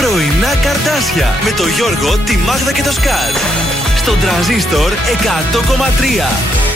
Πρωινά Καρτάσια με το Γιώργο, τη Μάγδα και το Σκάτ. Στον τραζίστορ 100,3.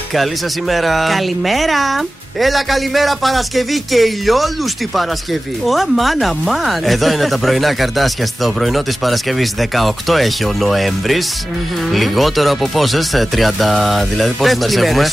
Καλή σας ημέρα. Καλημέρα. Έλα καλημέρα Παρασκευή και ηλιόλουστη Παρασκευή. Ω, αμάν, αμάν. Εδώ είναι τα πρωινά καρτάσια. Στο πρωινό της Παρασκευής 18 έχει ο νοεμβρη Λιγότερο από πόσες, 30, δηλαδή πόσες Πέφτουν μέρες οι έχουμε.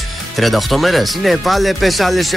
38 μέρες. Ναι, βάλε πες άλλες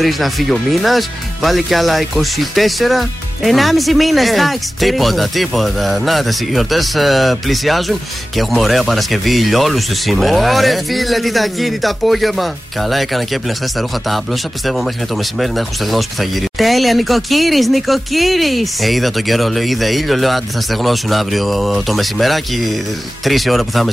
12-13 να φύγει ο μήνας. Βάλε και άλλα 24. Ενάμιση μήνες, Ε, εντάξει. Τίποτα, περίπου. τίποτα. Να, τα οι γιορτές πλησιάζουν και έχουμε ωραία Παρασκευή ηλιόλουστου σήμερα. Ωρε ε. φίλε, τι θα γίνει το απόγευμα. Καλά έκανα και έπλυνε χθες τα ρούχα τα άπλωσα. Πιστεύω μέχρι το μεσημέρι να έχω στεγνώσει που θα γυρίσει. Τέλεια, νοικοκύρης, νοικοκύρης. Ε, είδα τον καιρό, λέω, είδα ήλιο, λέω άντε θα στεγνώσουν αύριο το μεσημεράκι. Τρεις η ώρα που θα είμαι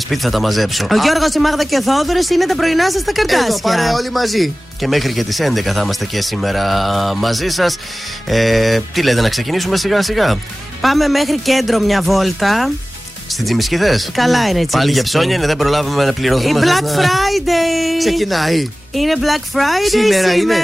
σπίτι θα τα μαζέψω. Ο Γιώργος, η Μάγδα και ο Θόδωρος είναι τα πρωινά σας στα Εδώ παρέα καρτάσια. όλοι μαζί. Και μέχρι και τις 11 θα είμαστε και σήμερα μαζί σας. Ε, τι λέτε, να ξεκινήσουμε σιγά σιγά; Πάμε μέχρι κέντρο μια βόλτα. Στην Τζιμισκή θες; Καλά είναι έτσι. Πάλι για ψώνια είναι, δεν προλάβαμε να Η πληρωθούμε. Black θες να- Friday. Ξεκινάει. Είναι Black Friday Σήμερα είναι.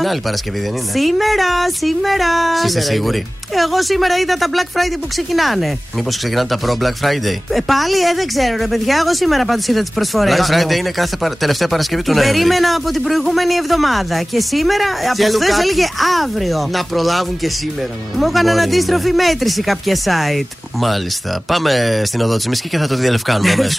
Την άλλη Παρασκευή δεν είναι. Σήμερα, σήμερα. Είστε σίγουροι. Εγώ σήμερα είδα τα Black Friday που ξεκινάνε. Μήπως ξεκινάνε τα προ Black Friday; Ε, πάλι ε, δεν ξέρω, ρε παιδιά. Εγώ σήμερα πάντως είδα τις προσφορές. Black Friday είναι κάθε παρα- τελευταία Παρασκευή του Την Νοέμβρη. περίμενα από την προηγούμενη εβδομάδα. Και σήμερα, από Θέλω χθε κάτι. έλεγε αύριο. Να προλάβουν και σήμερα. μάλλον. Μου έκαναν Μπορεί, αντίστροφη μέτρηση κάποια site. Μάλιστα. Πάμε στην οδό τη Μισκή και θα το διαλευκάνουμε αμέσως.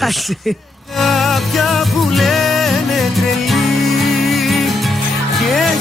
Εντάξει. Κάποια που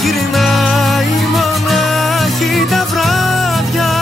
γυρνάει μονάχη τα βράδια.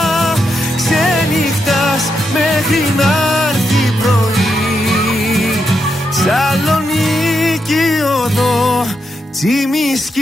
Ξενυχτάς μέχρι να έρθει πρωί. Σαλονίκη οδό Τσιμισκή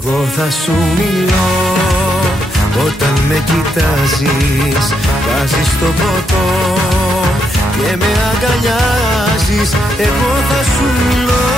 Εγώ θα σου μιλώ όταν με κοιτάζεις. Βάζεις το ποτό και με αγκαλιάζεις. Εγώ θα σου μιλώ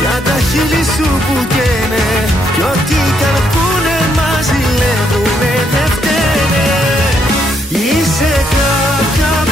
για τα χείλη σου που καίνε Κι ό,τι κι αν πούνε μας ζηλεύουνε δεν φταίνε. Είσαι κάποια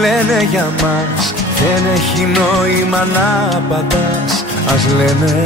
λένε για μας. Δεν έχει νόημα να απαντάς Ας λένε.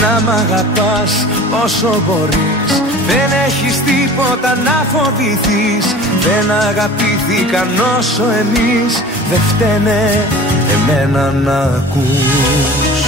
Να μ' αγαπάς όσο μπορείς. Δεν έχεις τίποτα να φοβηθείς. Δεν αγαπήθηκαν όσο εμείς. Δεν φταίνε εμένα να ακούς.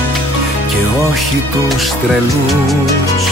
Και όχι τους τρελούς.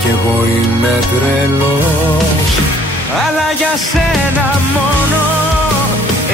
Κι εγώ είμαι τρελός Αλλά για σένα μόνο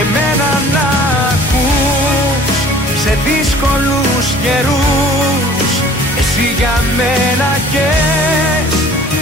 Εμένα να ακούς Σε δύσκολους καιρούς. Εσύ για μένα καις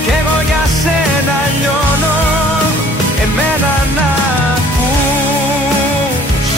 Κι εγώ για σένα λιώνω. Εμένα να ακούς.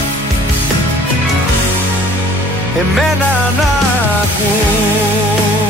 Εμένα να ακούς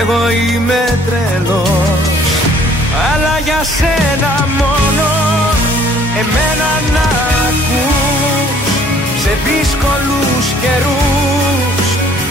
εγώ είμαι τρελός αλλά για σένα μόνο. Εμένα να ακούς Σε δύσκολους καιρούς.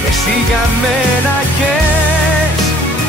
Εσύ για μένα καις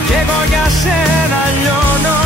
Κι εγώ για σένα λιώνω.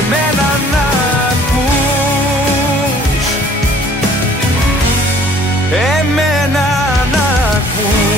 Εμένα να ακούς. Εμένα να ακούς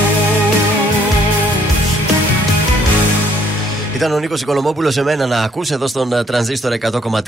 Ήταν ο Νίκος Οικονομόπουλος σε μένα να ακούσει εδώ στον ε, τρανζίστορ 100,3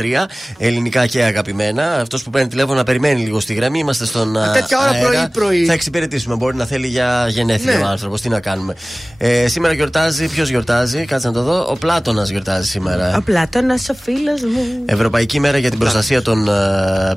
ελληνικά και αγαπημένα. Αυτός που παίρνει τηλέφωνο να περιμένει λίγο στη γραμμή. Είμαστε στον. ε, τέτοια ώρα αέρα. πρωί-πρωί. Θα εξυπηρετήσουμε. Μπορεί να θέλει για γενέθλια Ναι. ο άνθρωπος. Τι να κάνουμε. Ε, σήμερα γιορτάζει. Ποιος γιορτάζει, κάτσε να το δω. Ο Πλάτονα γιορτάζει σήμερα. Ο Πλάτονα, ο φίλος μου. Ευρωπαϊκή μέρα για την προστασία των ε,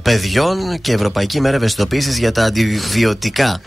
παιδιών και Ευρωπαϊκή μέρα ευαισθητοποίησης για τα αντιβιωτικά.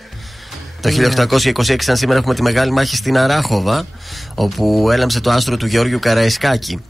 Το Ναι. 1826, σαν σήμερα, έχουμε τη μεγάλη μάχη στην Αράχοβα, όπου έλαμψε το άστρο του Γεώργιου Καραϊσκάκη.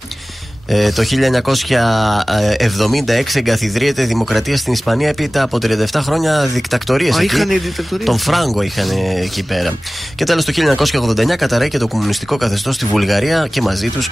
Ε, το 1976 εγκαθιδρύεται η δημοκρατία στην Ισπανία έπειτα από 37 χρόνια δικτακτορίες Α, εκεί. είχανε δικτατορίες. Τον Φράγκο είχαν εκεί πέρα. Και τέλος το 1989 καταραίει το κομμουνιστικό καθεστώς στη Βουλγαρία και μαζί, τους,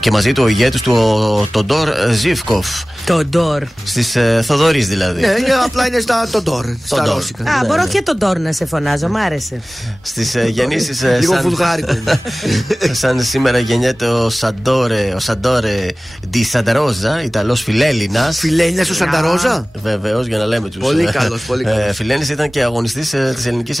και μαζί του ο ηγέτης του ο Τοντόρ Ζίβκοφ. Το Ντόρ. Στις ε, Θοδωρής δηλαδή. Ναι, είναι- απλά είναι στα τον Ντόρ. Στα Ντόρ. ρώσικα. Α, Ναι, μπορώ ναι. και τον Ντόρ να σε φωνάζω, μ' άρεσε. Στις ε, γεννήσεις ε, Λίγο σαν, βουλγάρικο είναι. σαν σήμερα γεννιέται ο Σαντόρε, ο Σαντόρε Ντι Σανταρόζα, Ιταλός φιλέλληνας Φιλένια στο Σανταρόζα. Βεβαίως, για να λέμε τους. Πολύ καλός, πολύ καλός. Φιλένη ήταν και αγωνιστής ε, της Ελληνικής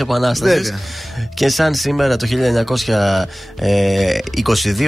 Επανάστασης. Βέβαια. Και σαν σήμερα το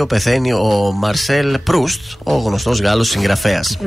1922 πεθαίνει ο Μαρσέλ Προύστ, ο γνωστός Γάλλος συγγραφέας.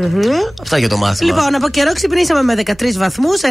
Αυτά για το μάθημα. Λοιπόν, από καιρό ξυπνήσαμε με 13 βαθμούς,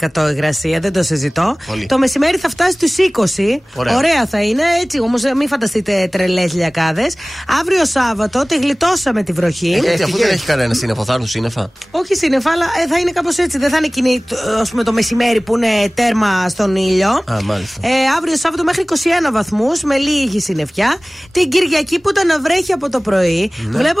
93% υγρασία, δεν το συζητώ. Πολύ. Το μεσημέρι θα φτάσει στους 20. Ωραία. θα είναι, έτσι όμως μην φανταστείτε τρελές λιακάδες. Αύριο Σάββατο τη γλιτώσαμε τη βροχή. Ε, γιατί αφού Έφυγε. δεν έχει κανένα σύννεφο, θα έρθουν σύννεφα. Όχι σύννεφα, αλλά ε, θα είναι κάπως έτσι. Δεν θα είναι εκείνη το- ας πούμε, το μεσημέρι που είναι τέρμα στον ήλιο. Α, μάλιστα. Ε, αύριο Σάββατο μέχρι 21 βαθμούς με λίγη συννεφιά. Την Κυριακή που ήταν να βρέχει από το πρωί. Ναι. Βλέπω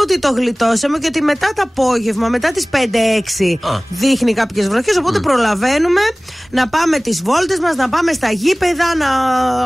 ότι το γλιτώσαμε και ότι μετά το απόγευμα, μετά τις 5-6, Α. δείχνει κάποιες βροχές. Οπότε προλαβαίνουμε. να πάμε τις βόλτες μας, να πάμε στα γήπεδα, να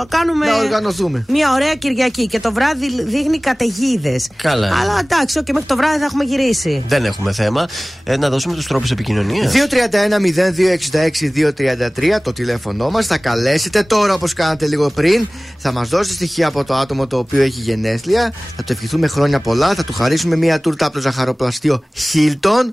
κάνουμε. Να οργανωθούμε. Μια ωραία Κυριακή. Και το βράδυ δείχνει καταιγίδες. Καλά. Αλλά εντάξει, και μέχρι το βράδυ θα έχουμε γυρίσει. Δεν έχουμε θέμα. Ε, να δώσουμε τους τρόπους επικοινωνίας. 231-0266-233 το τηλέφωνό μας. Θα καλέσετε τώρα όπως κάνατε λίγο πριν. Θα μας δώσετε στοιχεία από το άτομο το οποίο έχει γενέθλια. Θα του ευχηθούμε χρόνια πολλά. Θα του χαρίσουμε μια τούρτα από το ζαχαροπλαστείο Hilton.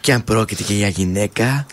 Και αν πρόκειται και για γυναικα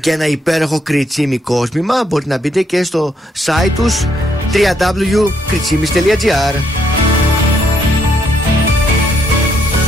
και ένα υπέροχο κριτσίμι κόσμημα, μπορείτε να μπείτε και στο site τους www.κριτσίμις.gr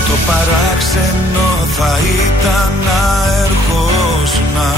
Το παράξενο θα ήταν να ερχόσουν Να.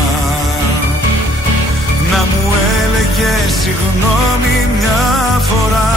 Μου έλεγε συγγνώμη μια φορά.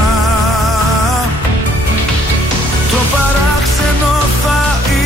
Το παράξενο θα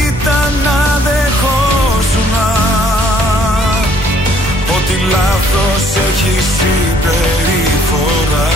ήταν να δεχόσουν Ότι λάθος έχει συμπεριφορά.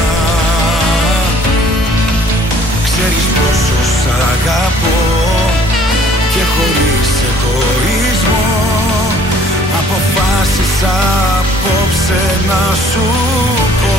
Ξέρεις πόσο σ' αγαπώ και χωρίς εγωισμό. Αποφάσισα απόψε να σου πω.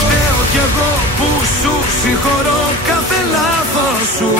Φταίω κι εγώ που σου συγχωρώ κάθε λάθος σου.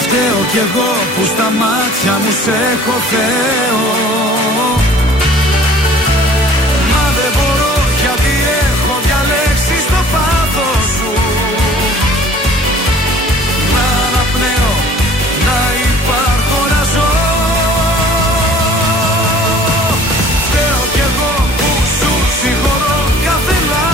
Φταίω κι εγώ που στα μάτια μου σε έχω Θεό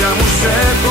μάτια μου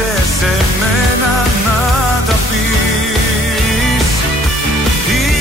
σκέφτεσαι σε μένα να τα πεις.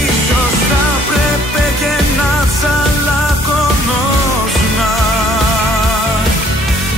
Ίσως θα πρέπει και να τσαλακωνώσουν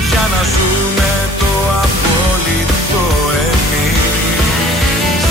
Για να ζούμε το απόλυτο εμείς.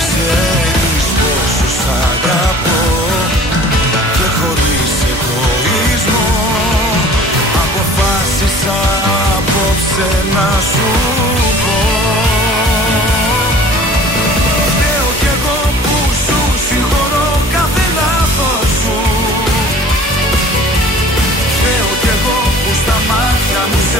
Ξέρεις πόσο σ' αγαπώ και χωρίς εγωισμό. Αποφάσισα απόψε να σου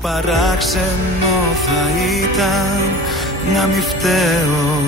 παράξενο θα ήταν να μη φταίω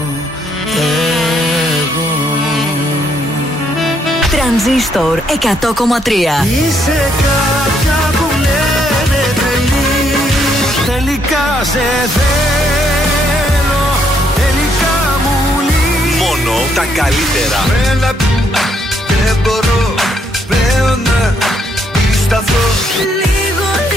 εγώ. Τρανζίστορ 100,3 Είσαι κάποια που λένε τρελή Τελικά σε θέλω. Τελικά μου λύνει Μόνο τα καλύτερα. Μέλα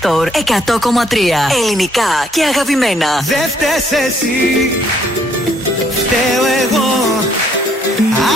Τρανζίστορ 100,3 Ελληνικά και αγαπημένα. Δεν φταίς εσύ. Φταίω εγώ.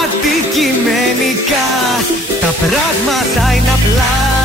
Αντικειμενικά. Τα πράγματα είναι απλά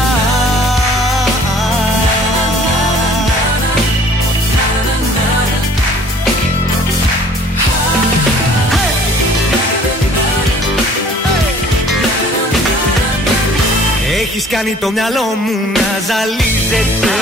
Έχεις κάνει το μυαλό μου να ζαλίζεται.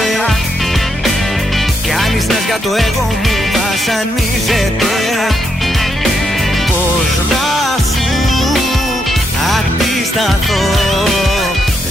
Κάνεις νας για το εγώ μου βασανίζεται. Πώς να σου αντισταθώ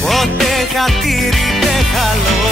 Ποτέ χατήρι δεν χαλώ.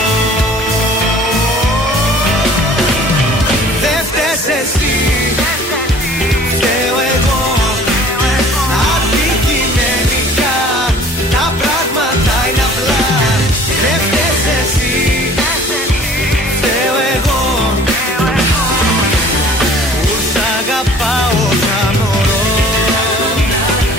Δεν φταίς εσύ Φταίω εγώ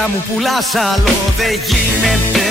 Όλο τρέλα μου πουλάς άλλο δεν γίνεται.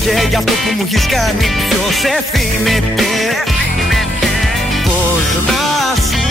Και για αυτό που μου έχεις κάνει ποιος ευθύνεται. Πώς να σου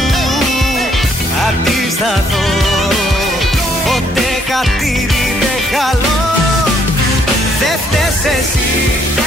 αντισταθώ. Ποτέ χατήρι δεν χαλώ. Δεν φταίς εσύ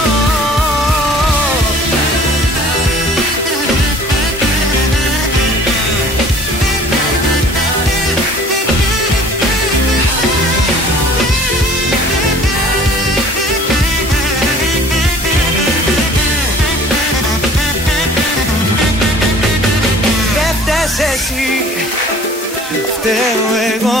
Φταίω εγώ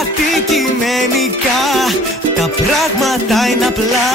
Αντικειμενικά Τα πράγματα είναι απλά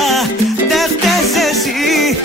Δεν φταίς εσύ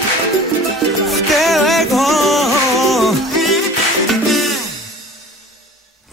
Φταίω εγώ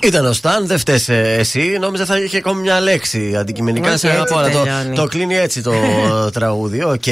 Ήταν ο Σταν, δεν φταίει εσύ. Νόμιζα θα είχε ακόμη μια λέξη αντικειμενικά Όχι, σε έτσι αγαπώ. αλλά Το, τελειώνει. το κλείνει έτσι το τραγούδι. Οκ.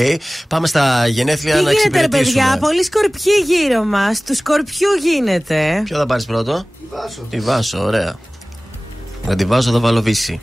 Πάμε στα γενέθλια Τι να γίνεται, ρε εξυπηρετήσουμε. παιδιά, πολλοί σκορπιοί γύρω μας. Του σκορπιού γίνεται. Ποιο θα πάρεις πρώτο, Τη βάσο. Τη Βάσο, ωραία. Να τη βάζω, θα βάλω βύση.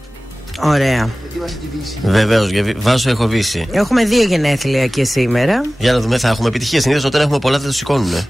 Ωραία. Ετοίμασε τη βύση; Βεβαίως, για βι- Βάσο έχω βύση. Έχουμε δύο γενέθλια και σήμερα. Για να δούμε, θα έχουμε επιτυχία. Συνήθως όταν έχουμε πολλά δεν το σηκώνουν. Ε,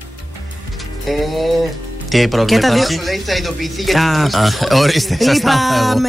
Τι πρόβλημα Και τα δύο- υπάρχει; Σου λέει θα ειδοποιηθεί γιατί. Α, Α, ορίστε, σας τα έχω εγώ. Λυπάμαι,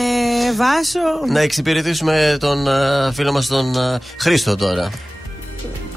Βάσο. Να εξυπηρετήσουμε τον α, φίλο μας τον α, Χρήστο τώρα.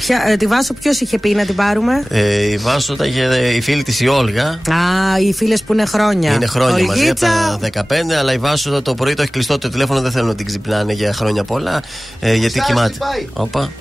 Ποια, ε, τη Βάσο ποιος είχε πει να την πάρουμε; Ε, η Βάσο τα είχε η φίλη της η Όλγα. Α, οι φίλες που είναι χρόνια. Είναι χρόνια μαζί από Ολγίτσα, τα 15, αλλά η Βάσο το πρωί το έχει κλειστό το τηλέφωνο, δεν θέλουν να την ξυπνάνε για χρόνια πολλά. Ε, γιατί Στάση, κοιμάται. πάει. Όπα.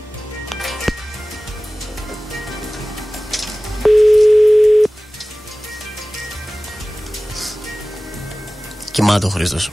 Κοιμάται ο Χρήστος.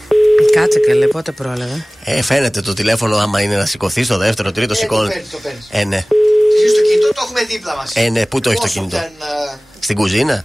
Κάτσε καλέ, πότε πρόλαβε. Ε, φαίνεται το τηλέφωνο, άμα είναι να σηκωθεί στο δεύτερο, τρίτο, Ε, το σηκώνεται. παίρνεις, το παίρνεις. Ε, ναι. Εσύ στο κινητό το έχουμε δίπλα μας. Ε, ναι, πού το έχεις το Όσο κινητό; δεν, ε, Στην κουζίνα;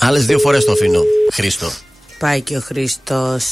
Άλλες δύο φορές το αφήνω. Χρήστο. Πάει και ο Χρήστος.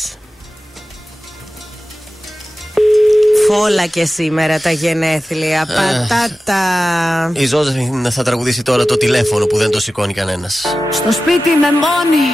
Φόλα και σήμερα τα γενέθλια. Πατάτα. Η Ζώζεφιν θα τραγουδήσει τώρα το τηλέφωνο που δεν το σηκώνει κανένας. Στο σπίτι με μόνη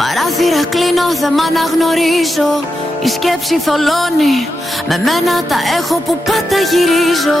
Παράθυρα κλείνω, δεν μ' αναγνωρίζω. Η σκέψη θολώνει. Με μένα τα έχω που πάντα γυρίζω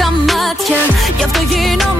στα μάτια. Γι' αυτό γίνομαι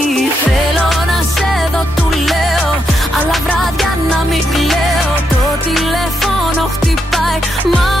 Χτυπάει.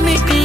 βράδια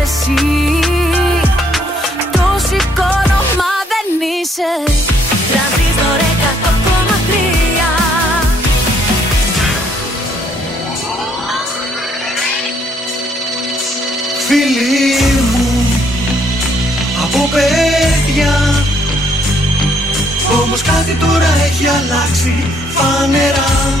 Όμως κάτι τώρα έχει αλλάξει. Φανερά.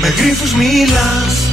Με γρίφους μιλάς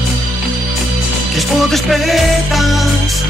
και σπότες πέτας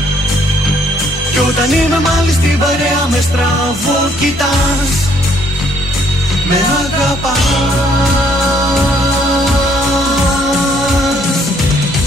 Κι όταν είμαι μάλλη στην παρέα με στραβό κοιτάς. Με αγαπάς.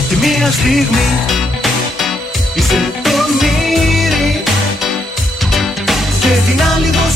Τη μία στιγμή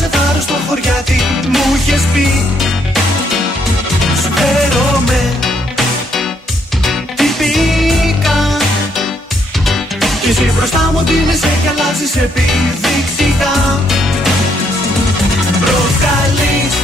άλλη δώσε θάρρος στο χωριάτι Μου είχες πει. Σου φέρομαι Τι πήκα Κι εσύ μπροστά μου δίνεσαι και αλλάζεις επιδεικτικά. Προκαλείς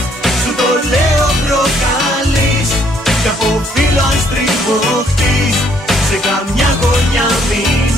Σου το λέω προκαλείς. Κι από φίλο αν στριβωχτείς Σε καμιά γωνιά μην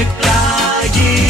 εκπλαγείς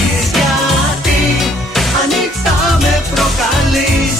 προκαλείς.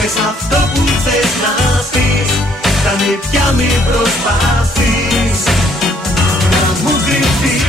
Πες αυτό που θες να πεις Τα νύχια μην προσπαθείς. Να μου κρυφτείς.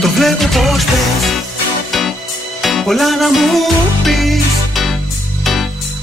Το βλέπω πως θες Πολλά να μου πεις.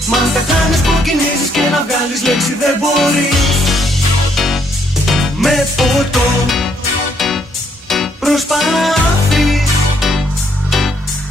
Μα αν τα κάνεις που κινήσεις και να βγάλεις λέξη δεν μπορείς Με ποτό προσπάθεις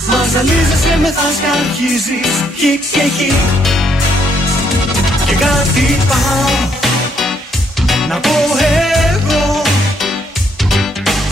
Μα ζαλίζεσαι με θας και αρχίζεις. Χικ και χικ. Και κάτι πάω. Να πω εγώ.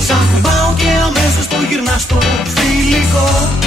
Σαν πάω και αμέσως το γυρνάς στο φιλικό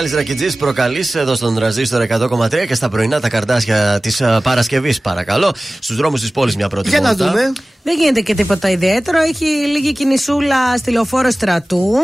Μιχάλης Ρακιτζής προκαλείς εδώ στον τραζίστορ 100,3 και στα πρωινά τα καρτάσια της Παρασκευής, παρακαλώ. Στους δρόμους της πόλης μια πρώτη Για να βόλτα. δούμε. Δεν γίνεται και τίποτα ιδιαίτερο. Έχει λίγη κινησούλα στη λεωφόρο στρατού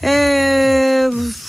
ε,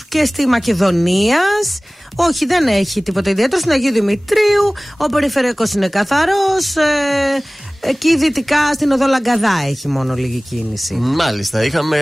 και στη Μακεδονίας. Όχι, δεν έχει τίποτα ιδιαίτερο. Στην Αγίου Δημητρίου, ο περιφερειακός είναι καθαρός. Ε, εκεί δυτικά στην Οδό Λαγκαδά έχει μόνο λίγη κίνηση. Μάλιστα, είχαμε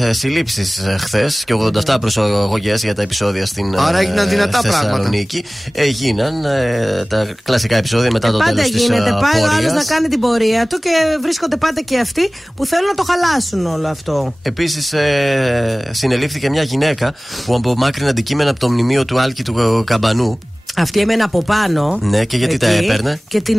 ε, συλλήψεις χθες και 87 προσαγωγές για τα επεισόδια στην Άρα ε, έγιναν δυνατά Θεσσαλονίκη. Έγιναν ε, τα κλασικά επεισόδια μετά το Πάντα τέλος της γίνεται. Πάει ο άλλος πορείας. να κάνει την πορεία του και βρίσκονται πάντα και αυτοί που θέλουν να το χαλάσουν όλο αυτό. Επίσης, ε, συνελήφθηκε μια γυναίκα που απομάκρυνε αντικείμενα από το μνημείο του Άλκη του Καμπανού. Αυτή έμενε από πάνω. Ναι, και γιατί τα έπαιρνε; Και την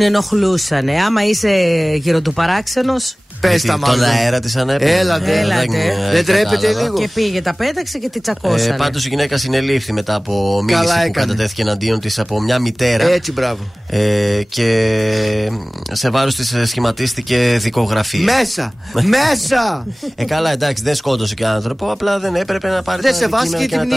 ενοχλούσανε. Άμα είσαι γυροντοπαράξενο. Πες Γιατί τα μάλλον. Τον αέρα της ανέπαιρνε. Έλατε. Έλατε. ε, Δεν τρέπεται κατάλαβα. λίγο. Και πήγε, τα πέταξε και τη τσακώσανε. Ε, Πάντως η γυναίκα συνελήφθη μετά από μήνυση Καλά που έκανε. κατατέθηκε εναντίον της από μια μητέρα. Έτσι, μπράβο. Ε, και σε βάρος της σχηματίστηκε δικογραφία. Μέσα! Μέσα! Ε, καλά, εντάξει, δεν σκότωσε και άνθρωπο, απλά δεν έπρεπε να πάρει Δεν τα σεβάστηκε αντικείμενα τη και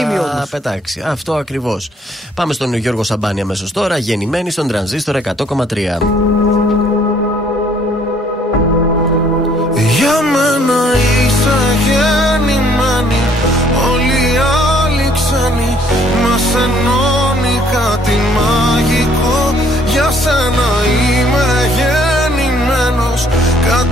να μνήμη τα όμως. πετάξει. Αυτό ακριβώς. Πάμε στον Γιώργο Σαμπάνη αμέσως τώρα, γεννημένη στον τρανζίστορ 100,3.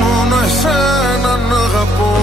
Μόνο εσένα να αγαπώ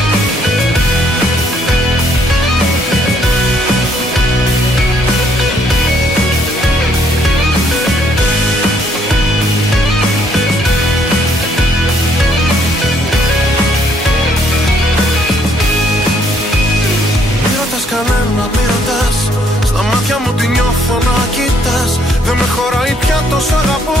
χωράει πια το σ' αγαπώ.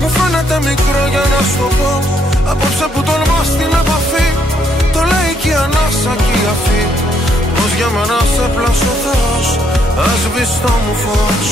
Μου φαίνεται μικρό για να σου το πω. Απόψε που τολμάς στην επαφή Το λέει και η ανάσα και η αφή. Πως για μένα σε πλάσω ο Θεός Ας σβηστό μου φως.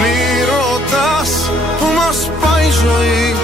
Μη ρωτάς που μας πάει η ζωή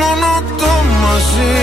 Μόνο το μαζί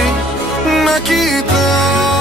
να κοιτάς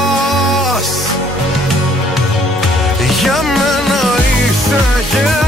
για μένα είσαι γεννημένη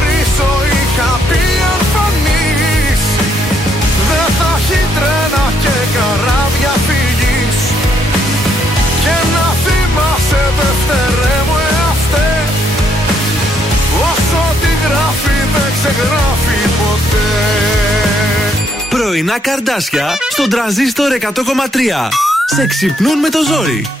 πρωινά καρδάσια στον τραζίστορ 100,3. Σε ξυπνούν με το ζόρι.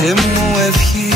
Κάθε μου ευχή.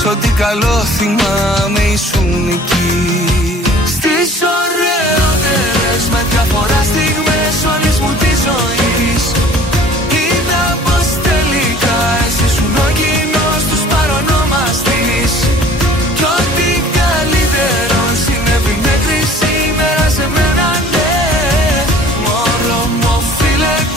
Σ' ό,τι καλό θυμάμαι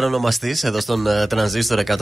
παρονομαστής εδώ στον ε, τρανζίστορ 100,3.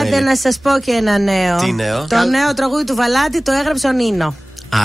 Άντε με- να σας πω και ένα νέο. Τι νέο; Το νέο τραγούδι του Βαλάτη το έγραψε ο Νίνο.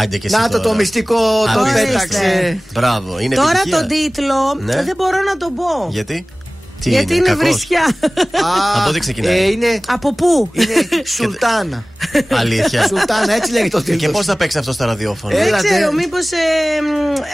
Άντε και εσύ Να το τώρα. το μυστικό το Ορίστε. πέταξε. Μπράβο, είναι Τώρα επιτυχία. τον τίτλο Ναι. δεν μπορώ να τον πω. Γιατί; Τι Γιατί είναι, κακός; βρισιά. Από ό,τι ξεκινάει. Ε, είναι, Από πού; είναι Σουλτάνα. Αλήθεια. Σουλτάνα, έτσι λέγεται το και τίτλο. πώς θα παίξει αυτό στα ραδιόφωνα; Ε, Δεν ξέρω, Έλατε. μήπω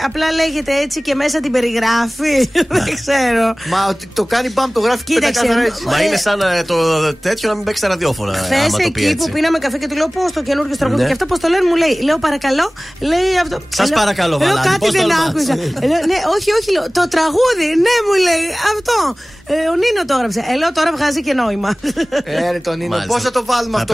απλά λέγεται έτσι και μέσα την περιγράφει. Δεν ξέρω. Μα ότι το κάνει μπαμ, το γράφει και Κοίταξε, πεντακάθαρα έτσι. Μα Ε, είναι σαν ε, το τέτοιο να μην παίξει στα ραδιόφωνα. Χθες άμα το πει εκεί έτσι. που πίναμε καφέ και του λέω πώς το καινούργιο τραγούδι Ναι. και αυτό πώς το λένε μου λέει. Λέω παρακαλώ, λέει αυτό. Σας Λέω- παρακαλώ, λέω Βαλάνη, κάτι πώς δεν τολμάς. άκουσα. Λέω, ναι, όχι, όχι, λέω, το τραγούδι, ναι, μου λέει αυτό. Ε, ο Νίνο το έγραψε. Ε, λέω τώρα βγάζει και νόημα. Ε, ρε τον Νίνο, Μάλιστα. πώς θα το βάλουμε Θα αυτό,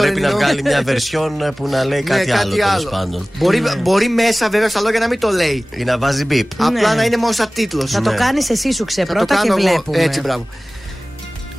πρέπει ρε, να Νίνο; βγάλει μια βερσιόν που να λέει Ναι, κάτι άλλο τέλος πάντων. Μπορεί, μπορεί μέσα βέβαια στα λόγια να μην το λέει. Ή να βάζει μπίπ. Απλά Ναι. να είναι μόνο σαν τίτλος. Θα το κάνεις εσύ σου ξε Θα το πρώτα και κάνω εγώ. βλέπουμε. Έτσι, μπράβο.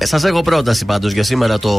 Σας έχω πρόταση πάντως για σήμερα το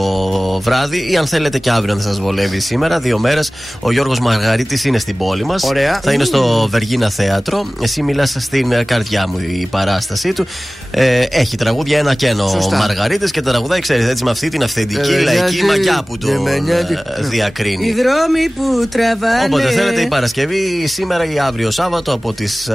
βράδυ ή αν θέλετε και αύριο, αν σας βολεύει σήμερα. Δύο μέρες. Ο Γιώργος Μαργαρίτη είναι στην πόλη μας. Ωραία. Θα είναι στο Βεργίνα Θέατρο. Εσύ μιλάς στην ε, καρδιά μου η παράστασή του. Ε, έχει τραγούδια ένα και ένα ο Σωστά. Μαργαρίτη και τα τραγουδάει, ξέρεις έτσι, με αυτή την αυθεντική Ε, λαϊκή γιατί- μαγιά που τον Ναι, γιατί- ε, διακρίνει. Οι δρόμοι που τραβάνε. Όποτε θέλετε η Παρασκευή, σήμερα ή αύριο Σάββατο από τις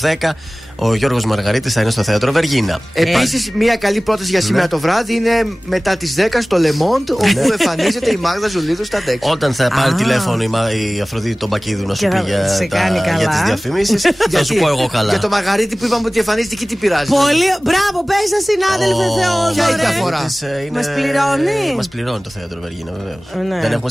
10 ο Γιώργος Μαργαρίτης θα είναι στο θέατρο Βεργίνα. Επίσης, μια καλή πρόταση για σήμερα το βράδυ είναι μετά τις 10 στο Le Monde, όπου εμφανίζεται η Μάγδα Ζουλίδου στα Ντέξ. Όταν θα πάρει Α. τηλέφωνο η, Μα- η Αφροδίτη τον Πακίδου να σου Και πει θα για, σε κάνει καλά. για τις διαφημίσεις, θα σου πω εγώ καλά. Για το Μαγαρίτη που είπαμε ότι εμφανίζεται εκεί τι πειράζει. Πολύ. Μπράβο, πες σα, συνάδελφε Ο- Θεόδωρε. Ποια είναι η διαφορά; Της, ε, είναι- Μας πληρώνει; Μας πληρώνει το θέατρο Βεργίνα, βεβαίως. Ναι. Δεν έχουμε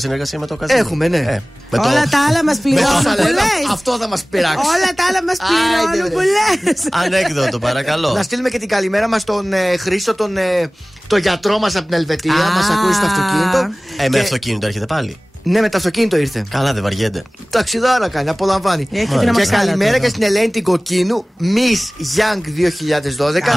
συνεργασία με το καζίνο. Έχουμε, ναι. Ε, με το- Όλα τα άλλα μας Με πληρώνουν τόσα που λένε, λες. αυτό θα μας πειράξει. Όλα τα άλλα μας Άιντε, πληρώνουν ρε. που λες. Ανέκδοτο, παρακαλώ. Να στείλουμε και την καλημέρα μας στον ε, Χρήστο, τον, ε, τον γιατρό μας από την Ελβετία. Α. Μας ακούει στο αυτοκίνητο. Ε, με Και- αυτοκίνητο έρχεται πάλι. Ναι, με το αυτοκίνητο ήρθε. Καλά, δεν βαριέται. Ταξιδάρα κάνει, απολαμβάνει. Έχει την και αμαξάρα καλημέρα του και εδώ. στην Ελένη την Κοκκίνου, Miss Young 2012.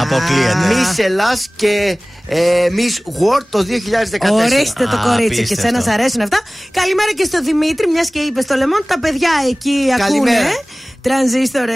Αποκλείεται. Miss Ελλάς και ε, Miss World το 2014. Ορίστε το Α, κορίτσι και απίστευτο. σένα σ' αρέσουν αυτά. Καλημέρα και στο Δημήτρη, μιας και είπες στο λεμόν. Τα παιδιά εκεί Καλημέρα. ακούνε. Τρανζίστορ ε,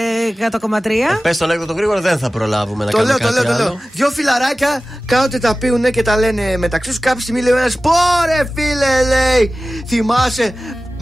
100,3. Πες τον ανέκδοτο γρήγορα, δεν θα προλάβουμε να Το κάνουμε λέω, το κάτι λέω, το λέω. άλλο. Δυο φιλαράκια κάποτε τα πίουνε και τα λένε μεταξύ τους. Κάποια στιγμή λέει ο ένας: Πόρε φίλε, λέει, θυμάσαι.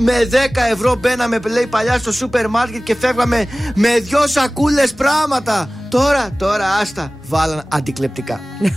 Με 10 ευρώ μπαίναμε, λέει παλιά στο σούπερ μάρκετ και φεύγαμε με δυο σακούλες πράγματα. Τώρα, τώρα, άστα, βάλαν αντικλεπτικά.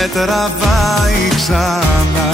με τραβάει ξανά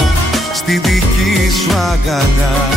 στη δική σου αγκαλιά.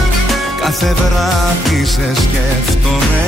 Κάθε βράδυ σε σκέφτομαι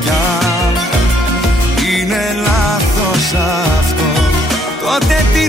κι αν. Είναι λάθος αυτό Τότε τι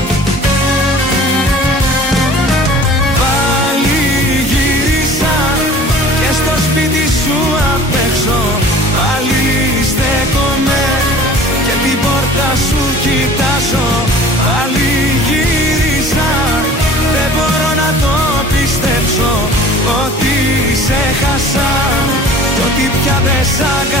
πια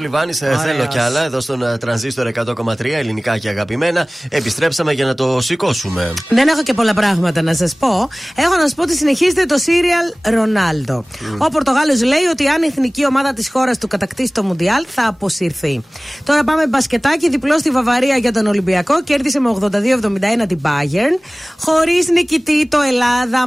Λιβάνης, θέλω κι άλλα εδώ στον ε, τρανζίστορ 100,3 ελληνικά και αγαπημένα. Επιστρέψαμε για να το σηκώσουμε. Δεν έχω και πολλά πράγματα να σας πω. Έχω να σας πω ότι συνεχίζεται το σύριαλ Ρονάλντο. Ο Πορτογάλος λέει ότι αν η εθνική ομάδα της χώρας του κατακτήσει το Μουντιάλ θα αποσυρθεί. Τώρα πάμε μπασκετάκι διπλό στη Βαβαρία για τον Ολυμπιακό. Κέρδισε με 82-71 την Bayern. Χωρίς νικητή το Ελλάδα,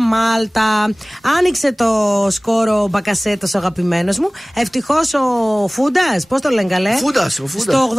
Μάλτα. Άνοιξε το σκόρο Μπακασέτος αγαπημένος μου. Ευτυχώς ο Φούντας, πώς το λένε καλέ. Φούντας, ο Φούντας. Στο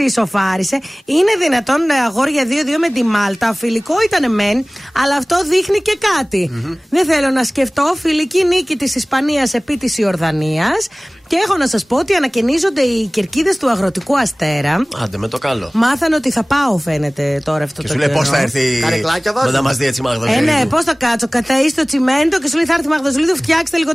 86 ισοφάρισε. Είναι δυνατόν ε, αγόρια 2-2 με τη Μάλτα. Φιλικό ήταν μεν, αλλά αυτό δείχνει και κατι Δεν θέλω να σκεφτώ. Φιλική νίκη της Ισπανίας επί της Ιορδανίας. Και έχω να σας πω ότι ανακαινίζονται οι κερκίδες του αγροτικού αστέρα. Άντε με το καλό. Μάθανε ότι θα πάω, φαίνεται τώρα αυτό Και το σου λέει καιρό. πώς θα έρθει. Καρεκλάκια βάζουν. Να μας δει έτσι μάγδα. Ε, ναι, πώς θα κάτσω. Καταεί το τσιμέντο και σου λέει θα έρθει η Μαγδοζουλίδου, φτιάξτε λίγο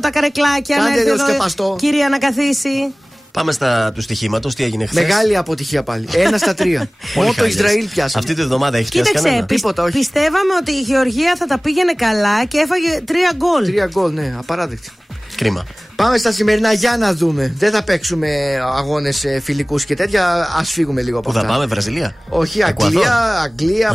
τα καρεκλάκια. Κάντε να έρθει λίγο εδώ, σκεπαστό. Κυρία να καθίσει. Πάμε στα του στοιχήματος. Τι έγινε χθες; Μεγάλη αποτυχία πάλι. Ένα στα τρία. Μόνο το Ισραήλ πιάσαμε. Αυτή τη βδομάδα έχει πιάσει Κοίταξε, κανένα; πι- Τίποτα, όχι. πιστεύαμε ότι η Γεωργία θα τα πήγαινε καλά και έφαγε τρία γκολ. Τρία γκολ, ναι, απαράδεκτη. Κρίμα. Πάμε στα σημερινά για να δούμε. Δεν θα παίξουμε αγώνες φιλικούς και τέτοια. Α φύγουμε λίγο από Πού θα αυτά. πάμε, Βραζιλία; Όχι, Εκουαδόρ. Αγγλία, Αγγλία, Α.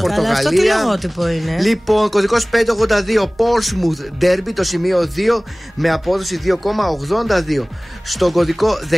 Πορτογαλία. Αλλά αυτό τι λογότυπο είναι. Λοιπόν, κωδικός 582 Portsmouth Derby, το σημείο 2 με απόδοση 2,82. Στο κωδικό 1603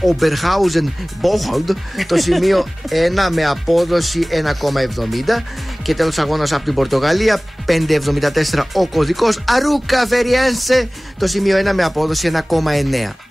Oberhausen Bocholt, το σημείο 1 με απόδοση 1,70. Και τέλος αγώνας από την Πορτογαλία 574 ο κωδικός Αρούκα Φεριένσε, το σημείο 1 με απόδοση 1,9.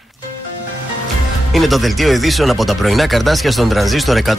Είναι το δελτίο ειδήσεων από τα πρωινά καρτάσια στον τρανζίστορ 100,3.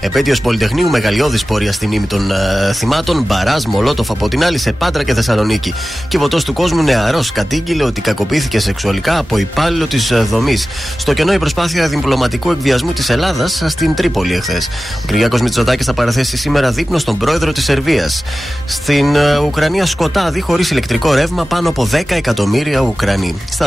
Επέτειος Πολυτεχνείου, μεγαλειώδης πορεία στη μνήμη των ε, θυμάτων. Μπαράζ, Μολότοφ από την άλλη σε Πάντρα και Θεσσαλονίκη. Κυβωτό του κόσμου νεαρός κατήγγειλε ότι κακοποιήθηκε σεξουαλικά από υπάλληλο της δομής. Στο κενό η προσπάθεια διπλωματικού εκβιασμού της Ελλάδας στην Τρίπολη εχθές. Ο Κυριάκος Μητσοτάκης θα παραθέσει σήμερα δείπνο στον πρόεδρο της Σερβίας. Στην ε, Ουκρανία σκοτάδι χωρίς ηλεκτρικό ρεύμα πάνω από 10 εκατομμύρια Ουκρανοί. Στα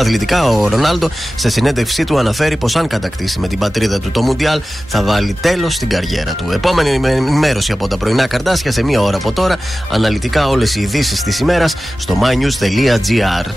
αθλητικά, ο Ρονάλντο σε συνέντευξή του αναφέρει πως αν κατακτήσει με την πατρίδα του το Μουντιάλ θα βάλει τέλος στην καριέρα του. Επόμενη ενημέρωση από τα πρωινά καρτάσια σε μία ώρα από τώρα. Αναλυτικά όλες οι ειδήσεις της ημέρας στο mynews.gr.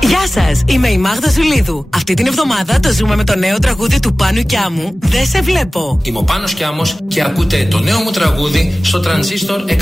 Γεια σας, είμαι η Μάγδα Ζουλίδου. Αυτή την εβδομάδα το ζούμε με το νέο τραγούδι του Πάνου Κιάμου. Δεν σε βλέπω. Είμαι ο Πάνος Κιάμος και ακούτε το νέο μου τραγούδι στο Τρανζίστορ 100,3.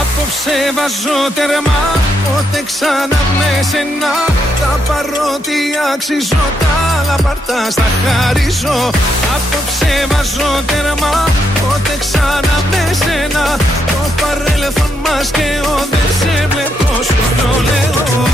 Απόψε βάζω τερμά Πότε ξανά με σένα Τα παρότι αξίζω Τα άλλα πάρτα στα χαρίζω Απόψε βάζω τερμά Πότε ξανά με σένα Το παρέλθον μας και ο Δεν σε βλέπω σου το λέω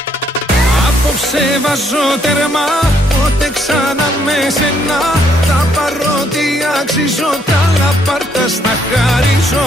Απόψε βάζω τερμά Πότε ξανά με σένα. Τα παρότι αξίζω Τα άλλα πάρτα στα χαρίζω.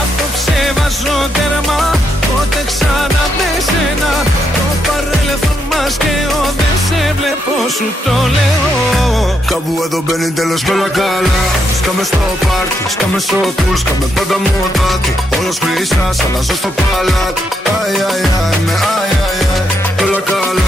Απόψε βάζω τερμά Πότε ξανά με σένα. Το παρέλθον μας και ο Δεν σε βλέπω σου το λέω. Κάπου εδώ μπαίνει τέλος και όλα καλά. Σκάμε στο πάρτι, σκάμε στο πουλ Σκάμε πάντα μοτάτι. Όλος χρυσάς, αλλάζω στο παλάτι. Αι, αι, αι, με αι, αι, αι. Κι όλα καλά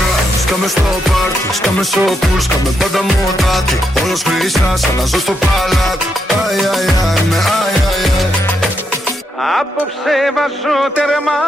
Σκάμε στο πάρτι, σκάμε στο πουλ Σκάμε πάντα μοτάτι. Όλος χρυσάς, αλλάζω στο παλάτι. Αι, αι, αι, με αι, αι, αι. Απόψε βάζω τερμά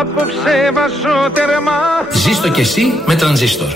Απόψε βάζω τερμά Ζήστο κι εσύ με Τρανζίστορ.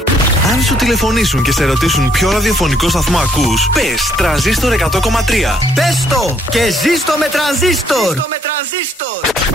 Αν σου τηλεφωνήσουν και σε ρωτήσουν ποιο ραδιοφωνικό σταθμό ακούς, πες τρανζίστορ 100,3. Πες το και ζήστο με τρανζίστορ.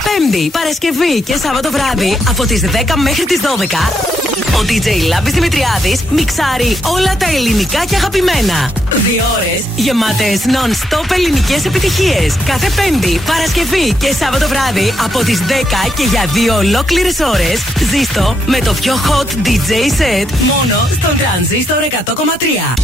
Πέμπτη, Παρασκευή και Σάββατο βράδυ από τις 10 μέχρι τις 12. Ο DJ Λάμπης Δημητριάδης μιξάρει όλα τα ελληνικά και αγαπημένα. Δύο ώρες γεμάτες non-stop ελληνικές επιτυχίες. Κάθε Πέμπτη, Παρασκευή και Σάββατο βράδυ από τις 10 και για δύο ολόκληρες ώρες. Ζήστο με το πιο hot DJ set μόνο στον Transistor 100,3.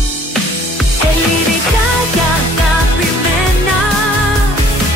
Ελληνικά και αγαπημένα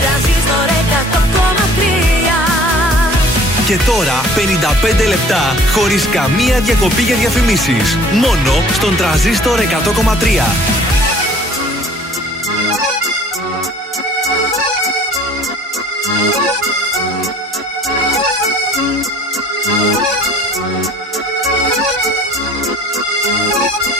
Τρανζίστορ 100,3 Και τώρα 55 λεπτά χωρίς καμία διακοπή για διαφημίσεις. Μόνο στον τραζίστορ 100,3.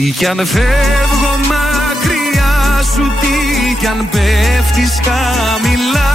Τι κι αν φεύγω μακριά σου Τι κι αν πέφτεις χαμηλά.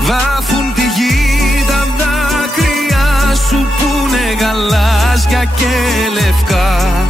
Βάφουν τη γη τα δάκρυα σου Που είναι γαλάζια και λευκά.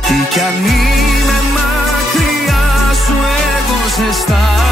Τι κι αν είμαι μακριά σου Εγώ σε αισθάνομαι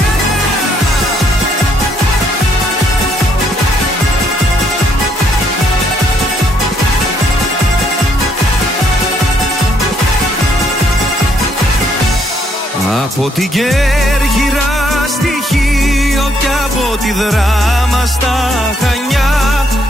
Από την Κέρκυρα στοιχείο και από τη δράμα στα Χανιά.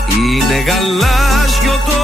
Είναι γαλάζιο το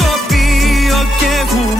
τοπίο και έχουμε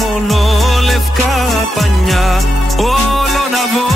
λευκά πανιά. Όλο να δω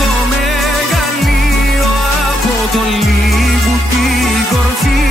το μεγαλείο από το λίγου την κορφή.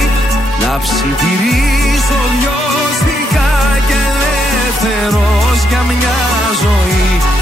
Να ψιθυρίσω λιώστηκα και ελεύθερος για μια ζωή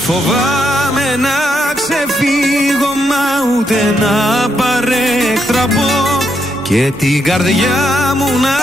φοβάμαι να ξεφύγω μα ούτε να παρέκτραπω και την καρδιά μου να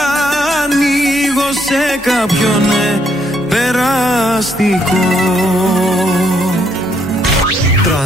ανοίγω σε κάποιον ναι, περαστικό.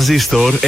Τρανζίστορ 100,3.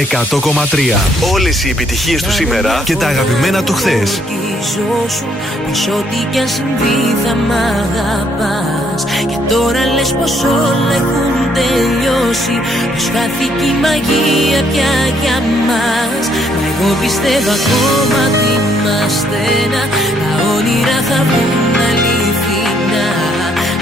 Όλες οι επιτυχίες του σήμερα και τα αγαπημένα του χθες. σου Πως ό,τι κι αν συμβεί θα μ' αγαπάς. Και τώρα λες πως όλα έχουν τελειώσει. Πως χάθηκε η μαγεία πια για μας. Μα εγώ πιστεύω ακόμα ότι είμαστε ένα. Τα όνειρα θα βγουν αληθινά.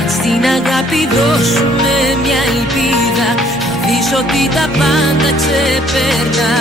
Αν στην αγάπη δώσουμε μια ελπίδα Θα δεις ότι τα πάντα ξεπερνά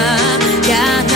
Για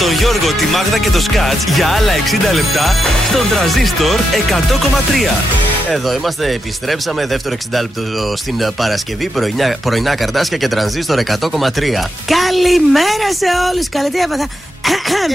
τον Γιώργο, τη Μάγδα και το Σκάτς για άλλα 60 λεπτά στον τραζίστορ 100,3. Εδώ είμαστε, επιστρέψαμε. Δεύτερο 60 λεπτό στην ε, Παρασκευή. Πρωινά, πρωινά καρδάσια και τρανζίστορ 100,3. Καλημέρα σε όλους. Καλή τι έπαθα.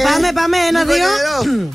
πάμε, πάμε, ένα, λίγο δύο.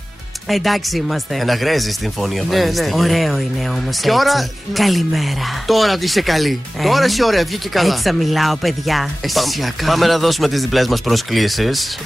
Εντάξει είμαστε. Ένα γρέζι στην φωνή Ναι, εμφανίστηκε. Ωραίο είναι όμως. Και ώρα- Καλημέρα. Τώρα ότι είσαι καλή. Ε. Τώρα είσαι ωραία, βγήκε καλά. Έτσι θα μιλάω, παιδιά. Αισθησιακά. Πάμε να δώσουμε τις διπλές μας προσκλήσεις.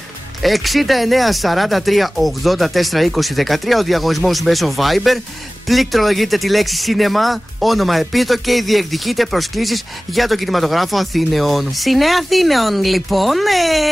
69 43 84 20 13 ο διαγωνισμός μέσω Viber. Πληκτρολογείτε τη λέξη σινεμά, όνομα επίτο και διεκδικείτε προσκλήσεις για τον κινηματογράφο Αθήνεων. Στη Νέα Αθήνεων, λοιπόν, ε,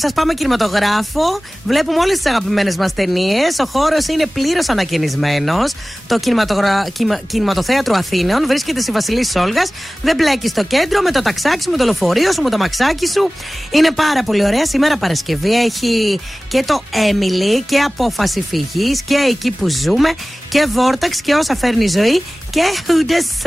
σας πάμε κινηματογράφο. Βλέπουμε όλες τις αγαπημένες μας ταινίες. Ο χώρος είναι πλήρως ανακαινισμένος. Το κινηματογρα... κιμα- κινηματοθέατρο Αθήνεων βρίσκεται στη Βασιλή Σόλγας. Δεν μπλέκει στο κέντρο με το ταξάκι σου, με το λεωφορείο σου, με το μαξάκι σου. Είναι πάρα πολύ ωραία. Σήμερα Παρασκευή έχει και το Emily και απόφαση φυγής και εκεί που ζούμε και Vortex και όσα φέρνει η ζωή και Huda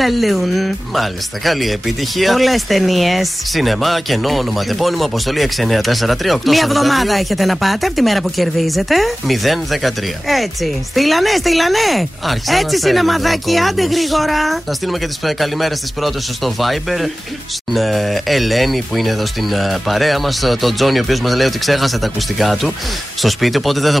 Saloon; Μάλιστα, καλή επιτυχία. Πολλές ταινίες. Σινεμά, κενό, ονοματεπώνυμο, αποστολή 6943 Μία εβδομάδα έχετε να πάτε από τη μέρα που κερδίζετε. 013. Έτσι. Στείλανε, στείλανε. Άρχισα να Έτσι στέλνει σινεμαδάκι, εδώ ο άντε κόσμος. γρήγορα. Να στείλουμε και τις καλημέρες τη πρώτες στο Viber. Στην ε, Ελένη που είναι εδώ στην ε, παρέα μας. Τον Τζόνι, ο οποίος μας λέει ότι ξέχασε τα ακουστικά του στο σπίτι, οπότε δεν θα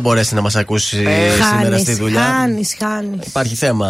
μπορέσει να μας ακούσει σήμερα Χάνεις, στη δουλειά. Χάνεις, χάνεις. Υπάρχει θέμα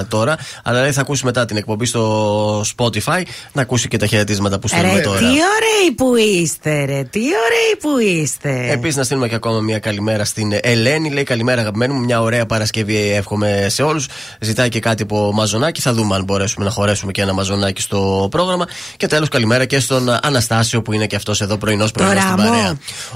ε, τώρα, αλλά λέει θα ακούσει μετά την εκπομπή στο Spotify να ακούσει και τα χαιρετίσματα που στείλουμε Ρε, τώρα. τι ωραίοι που είστε, ρε. Τι ωραίοι που είστε. Επίσης, να στείλουμε και ακόμα μια καλημέρα στην Ελένη. Λέει καλημέρα, αγαπημένη μου. Μια ωραία Παρασκευή εύχομαι σε όλους. Ζητάει και κάτι από μαζονάκι. Θα δούμε αν μπορέσουμε να χωρέσουμε και ένα μαζονάκι στο πρόγραμμα. Και τέλος, καλημέρα και στον Αναστάσιο που είναι και αυτός εδώ πρωινός πρωινός στην Ράμο. παρέα.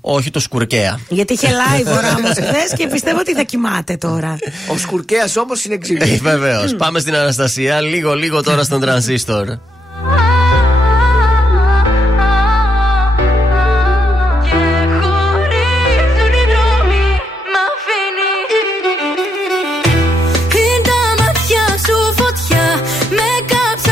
Όχι, το Σκουρκέα. Γιατί είχε live ο Ράμος χθε και πιστεύω ότι θα κοιμάται τώρα. Ο Σκουρκαία όμως είναι ξύλο. Ε, Βεβαίως. Πάμε στην Αναστασία. Λίγο, λίγο τώρα στον τρανζίστορ.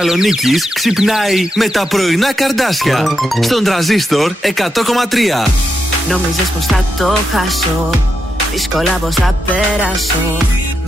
Πόλη της Θεσσαλονίκης ξυπνάει με τα πρωινά καρδάσια. Στον τραζίστορ 100,3. Νόμιζες πως θα το χάσω. Δύσκολα πως θα περάσω.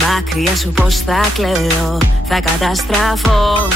Μακριά σου πως θα κλαίω. Θα καταστραφώ.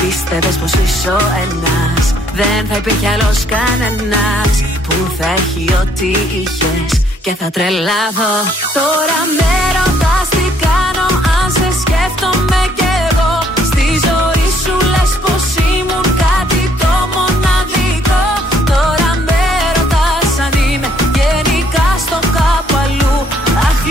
Πίστευες πως είσαι ο ένας. Δεν θα υπήρχε άλλος κανένας Που θα έχει ό,τι είχες. Και θα τρελαθώ. Τώρα με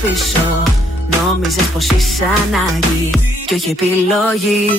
πίσω. Νόμιζες πως είσαι ανάγκη Και όχι επιλογή.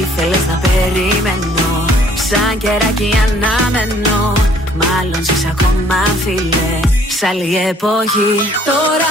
Ήθελες να περιμένω Σαν κεράκι αναμένω. Μάλλον ζεις ακόμα φίλε Σ' άλλη εποχή. Τώρα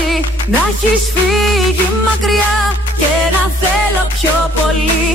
περίμενες εσύ Να έχεις φύγει μακριά και να θέλω πιο πολύ.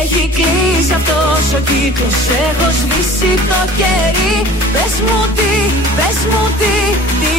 Έχει κλείσει αυτός ο κύκλος, έχω σβήσει το κερί. Πες μου τι, πες μου τι, τι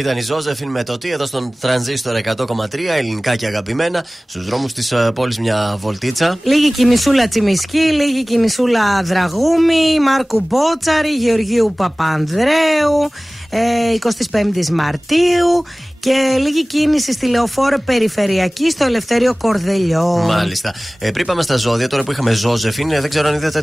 Ήταν η Ζώζεφιν με το τι εδώ στον τρανζίστορ 100,3 ελληνικά και αγαπημένα στους δρόμους της πόλης μια βολτίτσα. Λίγη κινησούλα Τσιμισκή, λίγη κινησούλα Δραγούμη, Μάρκου Μπότσαρη, Γεωργίου Παπανδρέου, ε, 25η Μαρτίου και λίγη κίνηση στη Λεωφόρο Περιφερειακή στο Ελευθέριο Κορδελιό. Μάλιστα. Ε, πριν πάμε στα ζώδια, τώρα που είχαμε Ζώζεφιν, ε, δεν ξέρω αν είδατε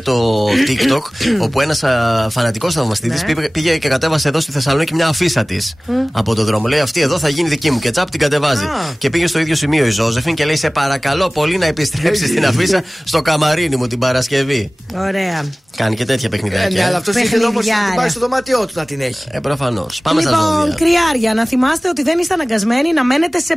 το TikTok, όπου ένας φανατικός θαυμαστήτη πήγε, πήγε και κατέβασε εδώ στη Θεσσαλονίκη μια αφίσα της από το δρόμο. Λέει αυτή εδώ θα γίνει δική μου και τσάπ την κατεβάζει. Α. Και πήγε στο ίδιο σημείο η Ζώζεφιν και λέει: Σε παρακαλώ πολύ να επιστρέψεις την αφίσα στο καμαρίνι μου την Παρασκευή. Ωραία. Κάνει και τέτοια Ε, παιχνιδάκια. ναι, αλλά αυτό ήθελε όμω να την Παιχνιδιάρα. πάει στο δωμάτιό του να την έχει. Ε, προφανώς. Πάμε στα λοιπόν, ζώδια. κρυάρια, να θυμάστε ότι δεν είστε αναγκασμένοι να μένετε σε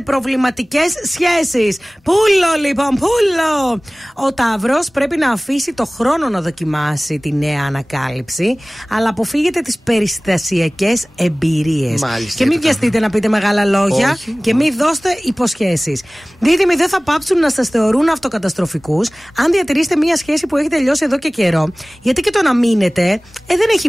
προβληματικές σχέσεις. Πούλο, λοιπόν, πούλο! Ο Ταύρος πρέπει να αφήσει το χρόνο να δοκιμάσει τη νέα ανακάλυψη, αλλά αποφύγετε τις περιστασιακές εμπειρίες. Μάλιστα, Και μην είπε το βιαστείτε να πείτε μεγάλα λόγια Όχι. και μην δώστε υποσχέσεις. Δίδυμοι δεν θα πάψουν να σας θεωρούν αυτοκαταστροφικούς αν διατηρήσετε μια σχέση που έχει τελειώσει εδώ και καιρό. Γιατί και το να μείνετε ε, δεν έχει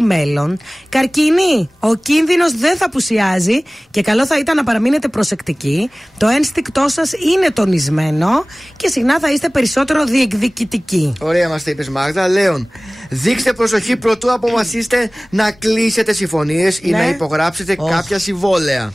μέλλον. Καρκίνη, ο κίνδυνος δεν θα απουσιάζει και καλό θα ήταν να παραμείνετε προσεκτικοί. Το ένστικτό σας είναι τονισμένο και συχνά θα είστε περισσότερο διεκδικητικοί. Ωραία μας τα είπες Μάγδα. Λέων, δείξτε προσοχή προτού αποφασίσετε να κλείσετε συμφωνίες ή Ναι. να υπογράψετε Οχ. κάποια συμβόλαια.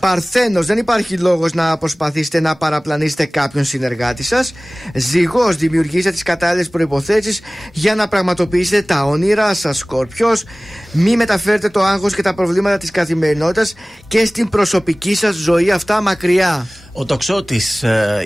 Παρθένος, δεν υπάρχει λόγος να προσπαθήσετε να παραπλανήσετε κάποιον συνεργάτη σας. Ζυγός, δημιουργήστε τις κατάλληλες προϋποθέσεις για να πραγματοποιήσετε τα όνειρά σας Σκορπιός, μη μεταφέρετε το άγχος και τα προβλήματα της καθημερινότητας και στην προσωπική σας ζωή αυτά μακριά Ο τοξότη,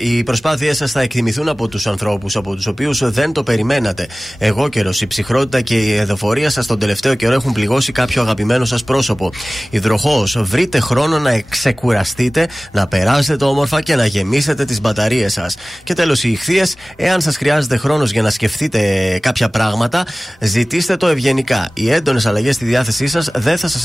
οι προσπάθειές σας θα εκτιμηθούν από τους ανθρώπους από τους οποίους δεν το περιμένατε. Εγώ καιρο, η ψυχρότητα και η εδοφορία σας τον τελευταίο καιρό έχουν πληγώσει κάποιο αγαπημένο σας πρόσωπο. Υδροχός, βρείτε χρόνο να ξεκουραστείτε, να περάσετε όμορφα και να γεμίσετε τις μπαταρίες σας. Και τέλος, οι ηχθείες, εάν σας χρειάζεται χρόνος για να σκεφτείτε κάποια πράγματα, ζητήστε το ευγενικά. Οι έντονες αλλαγές στη διάθεσή σας δεν θα σας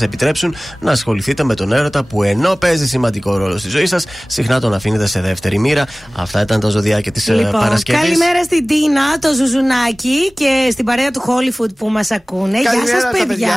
επιτρέψουν να ασχοληθείτε με τον έρωτα που ενώ παίζει σημαντικό ρόλο στη ζωή σας, συχνά τον αφήνετε σε δεύτερη μοίρα. Αυτά ήταν τα ζωδιάκια τη Λοιπόν, Παρασκευής. καλημέρα στην Τίνα, το Ζουζουνάκι και στην παρέα του Hollywood που μας ακούνε. Γεια Καλημέρα, σας, τα παιδιά.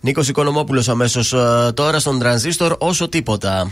Νίκος Οικονομόπουλος αμέσως τώρα στον Transistor όσο τίποτα.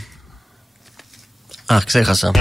Α, ξέχασα.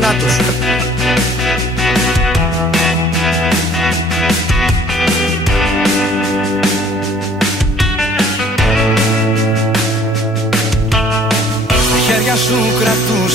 Να τους.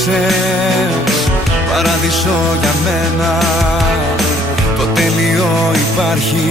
Κρατούσες Παράδεισο για μένα. Το τέλειο υπάρχει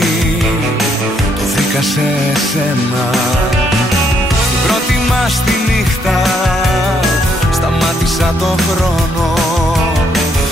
Το βρήκα σε σένα. Στην πρώτη μας τη νύχτα Σταμάτησα το χρόνο.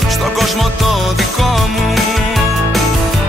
Στον κόσμο το δικό μου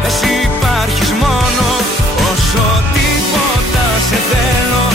Εσύ υπάρχεις μόνο. Όσο τίποτα σε θέλω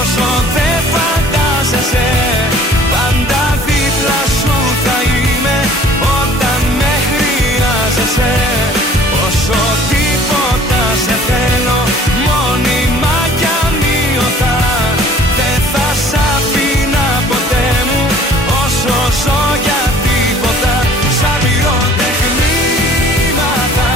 Όσο δεν φαντάζεσαι Όσο τίποτα σε θέλω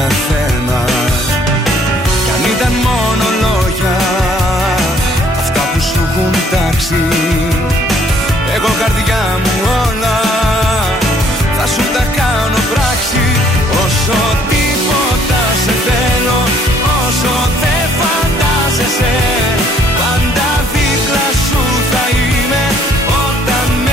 καθένα. Κι αν ήταν μόνο λόγια Αυτά που σου έχουν τάξει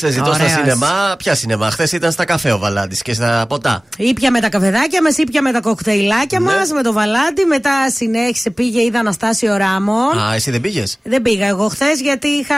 Βαλάντη, ζητώ στα Ωραίος. Σινεμά. Ποια σινεμά, χθες ήταν στα καφέ ο Βαλάντης και στα ποτά. Ήπια με τα καφεδάκια μας, ήπια με τα κοκτέιλάκια Ναι. μας, με το βαλάντι. Μετά συνέχισε, πήγε, είδα Αναστάσιο Ράμον. Α, εσύ δεν πήγες; Δεν πήγα εγώ χθες γιατί είχα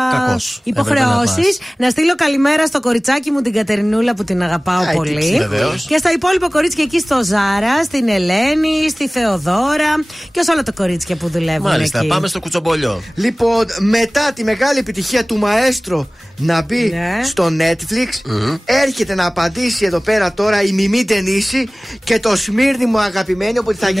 Κακός. υποχρεώσεις. Έπρεπε να Να, στείλω καλημέρα στο κοριτσάκι μου την Κατερινούλα που την αγαπάω Α, πολύ. έτσι, βεβαίως. Και στα υπόλοιπα κορίτσια εκεί στο Ζάρα, στην Ελένη, στη Θεοδώρα και σε όλα τα κορίτσια που δουλεύουν Μάλιστα, εκεί. πάμε στο κουτσομπολιό. Λοιπόν, μετά τη μεγάλη επιτυχία του μαέστρο να μπει Ναι. στο Netflix, έρχεται να απαντήσει εδώ πέρα τώρα η Μιμή Τενίση και το Σμύρνη μου αγαπημένη, οπότε θα Ναι.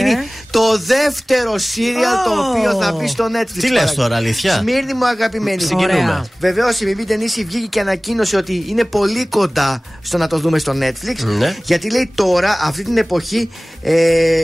γίνει το δεύτερο σύριαλ το Ω. οποίο θα μπει στο Netflix. Τι λες τώρα, αλήθεια; Σμύρνη μου αγαπημένη. Συγκινούμε. Ωραία. Βεβαίως η Μιμή Τενίση βγήκε και ανακοίνωσε ότι είναι πολύ κοντά στο να το δούμε στο Netflix. Ναι. Γιατί λέει τώρα, αυτή την εποχή, ε,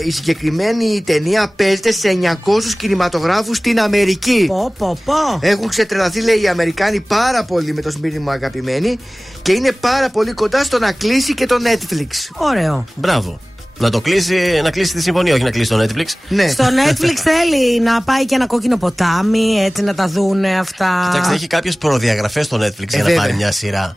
η συγκεκριμένη ταινία παίζεται σε 900 κινηματογράφους στην Αμερική. Πω, πω, πω. Έχουν ξετρελαθεί, λέει, οι Αμερικάνοι πάρα πολύ με το Σμύρνη μου αγαπημένοι και είναι πάρα πολύ κοντά στο να κλείσει και το Netflix. Ωραίο. Μπράβο. Να το κλείσει, να κλείσει τη συμφωνία, όχι να κλείσει το Netflix. Ναι. Στο Netflix θέλει να πάει και ένα κόκκινο ποτάμι, έτσι να τα δούνε αυτά. Κοιτάξτε, έχει κάποιες προδιαγραφές στο Netflix για να βέβαια. πάρει μια σειρά.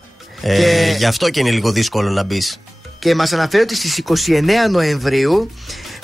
Ε, Και- Γι' αυτό και είναι λίγο δύσκολο να μπεις. Και μας αναφέρει ότι στις 29 Νοεμβρίου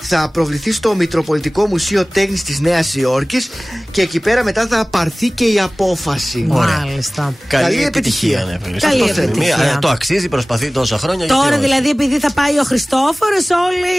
θα προβληθεί στο Μητροπολιτικό Μουσείο Τέχνης της Νέας Υόρκης και εκεί πέρα μετά θα πάρθει και η απόφαση. Μάλιστα. Καλή, Καλή επιτυχία, επιτυχία. ναι, Καλή Αυτό θέλει. επιτυχία. Μία, ε, το αξίζει, προσπαθεί τόσα χρόνια. γιατί Τώρα όχι. δηλαδή επειδή θα πάει ο Χριστόφορος, όλοι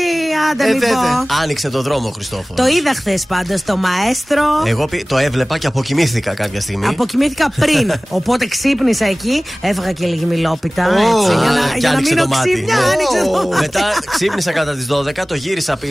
άντε Ε, μην βέβαια. πω. Άνοιξε το δρόμο ο Χριστόφορος. Το είδα χθες πάντω το μαέστρο. Εγώ πι- το έβλεπα και αποκοιμήθηκα κάποια στιγμή. Αποκοιμήθηκα πριν. Οπότε ξύπνησα εκεί, έβγα και λίγη μιλόπιτα. Ω, έτσι, για Α, να, και για να άνοιξε μείνω το μάτι. ξύπνια, Ναι. άνοιξε το μάτι. Μετά ξύπνησα κατά τις 12, το γύρισα πίσω.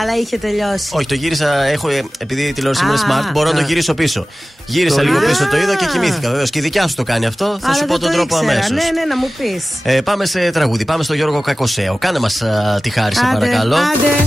Αλλά είχε τελειώσει. Όχι, το γύρισα. Έχω, ε, επειδή η τηλεόραση μου είναι Α, smart, μπορώ να το α. γυρίσω πίσω. Γύρισα Το λίγο είδες; πίσω, το είδα και Α. κοιμήθηκα βεβαίω. Και η δικιά σου το κάνει αυτό. Θα Αλλά σου πω δεν τον το τρόπο ήξερα. αμέσως. Ναι, ναι, να μου πεις. Ε, πάμε σε τραγούδι. Πάμε στο Γιώργο Κακοσέο. Κάνε μας τη χάρη, σε παρακαλώ. Άντε.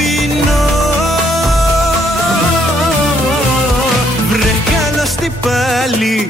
καλώς τι πάλι.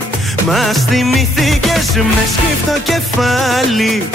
Μας θυμηθήκες με σκύφτο κεφάλι.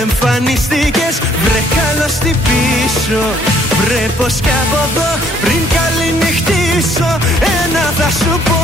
Εμφανιστήκες βρε καλώς τι πίσω. Βρε πως κι από εδώ πριν καληνυχτήσω. Ένα θα σου πω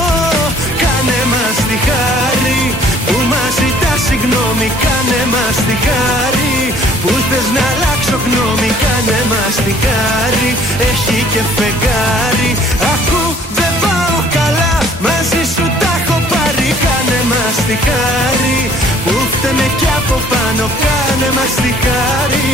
Κάνε μας τη χάρη. Που μας ζητά συγγνώμη Κάνε μας τη χάρη. Που θες να αλλάξω γνώμη Κάνε μας τη χάρη. Έχει και φεγγάρι. Ακού δεν πάω καλά μαζί σου τα έχω πάρει Κάνε μας τη χάρη. Που φταίμε κι από πάνω Κάνε μας τη χάρη.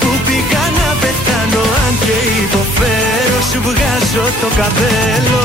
Που πήγα να πεθάνω Αν και υποφέρω σου βγάζω το καπέλο.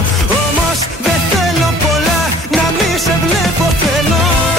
Όμως δεν θέλω πολλά να μη σε βλέπω θέλω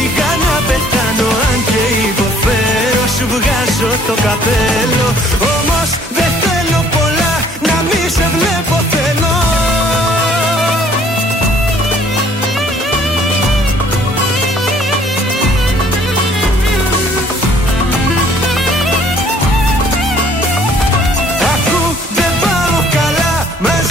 πήγα να πεθάνω Αν και υποφέρω σου βγάζω το καπέλο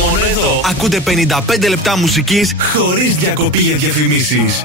Μόνο εδώ ακούτε 55 λεπτά μουσικής χωρίς διακοπή για διαφημίσεις.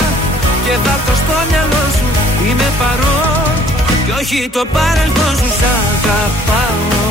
και θα το στο μυαλό σου. Είμαι παρόν και όχι το παρελθόν σου. Σ' αγαπάω.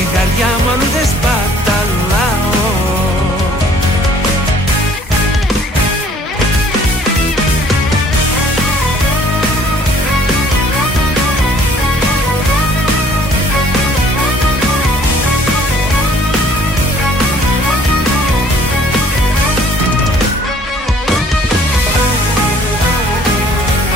Η καρδιά μου αλλού δεν σπαταλάω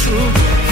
σου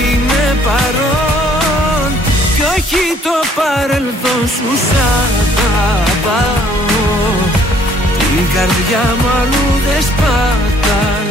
Είμαι παρόν. Κι όχι το παρελθόν σου σ' αγαπάω. Την καρδιά μου αλλού δεν σπαταλάω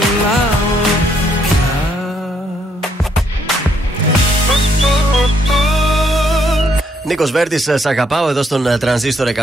Νίκος Βέρτης, σ' αγαπάω εδώ στον ε, τρανζίστορ 100,3.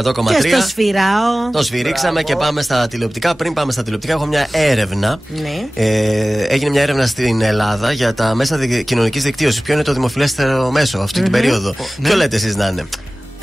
Και στο σφυράω. Το σφυρίξαμε και πάμε στα τηλεοπτικά. Πριν πάμε στα τηλεοπτικά, έχω μια έρευνα. Ναι. Ε, έγινε μια έρευνα στην Ελλάδα για τα μέσα κοινωνικής δικτύωσης. Ποιο είναι το δημοφιλέστερο μέσο αυτή την Μμμ. περίοδο. Ποιο λέτε εσείς να είναι;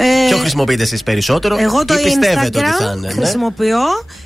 Ε, Ποιο χρησιμοποιείτε εσείς περισσότερο, Εγώ το ή πιστεύετε ότι Instagram θα είναι. ναι; χρησιμοποιώ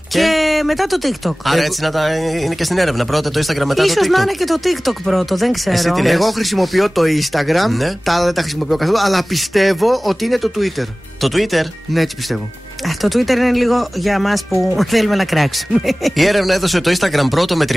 και... μετά το TikTok. Άρα έτσι να τα είναι και στην έρευνα. Πρώτα το Instagram, μετά Ίσως το TikTok. να είναι και το TikTok πρώτο, δεν ξέρω. Εγώ χρησιμοποιώ το Instagram, Ναι. τα άλλα δεν τα χρησιμοποιώ καθόλου, αλλά πιστεύω ότι είναι το Twitter. Το Twitter; Ναι, έτσι πιστεύω. Α, Το Twitter είναι λίγο για εμά που θέλουμε να κράξουμε. Η έρευνα έδωσε το Instagram πρώτο με 36%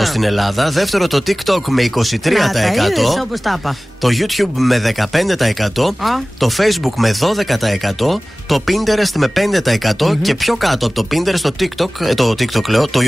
Α. στην Ελλάδα, δεύτερο το TikTok με 23%, Να, τα είδες όπως τα είπα. το YouTube με 15%, το Facebook με 12%, το Pinterest με 5% και πιο κάτω από το Pinterest το TikTok, ε, το TikTok λέω, το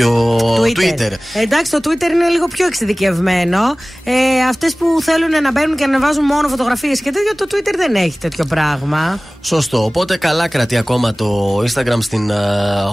Twitter. Εντάξει, το Twitter είναι λίγο πιο εξειδικευμένο. Ε, Αυτές που θέλουν να μπαίνουν και να ανεβάζουν μόνο φωτογραφίες και τέτοια, το Twitter δεν έχει τέτοιο πράγμα. Σωστό. Οπότε καλά κρατεί ακόμα το Instagram στην ε,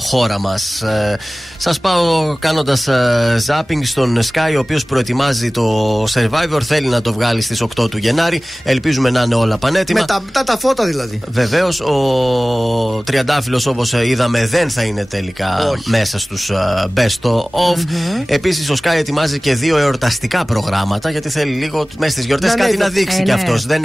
χώρα μας. Ε, Σας πάω κάνοντας ε, zapping στον Sky, ο οποίος προετοιμάζει το Survivor. Θέλει να το βγάλει στις 8 του Γενάρη. Ελπίζουμε να είναι όλα πανέτοιμα. Με τα, τα, τα φώτα δηλαδή. Βεβαίως, ο Τριαντάφυλλος, όπως είδαμε, δεν θα είναι τελικά Όχι. μέσα στους best of. Επίσης, ο Sky ετοιμάζει και δύο εορταστικά προγράμματα, γιατί θέλει λίγο μέσα στις γιορτές Να κάτι ανέβει. να δείξει Ε, κι ναι. αυτός. Δεν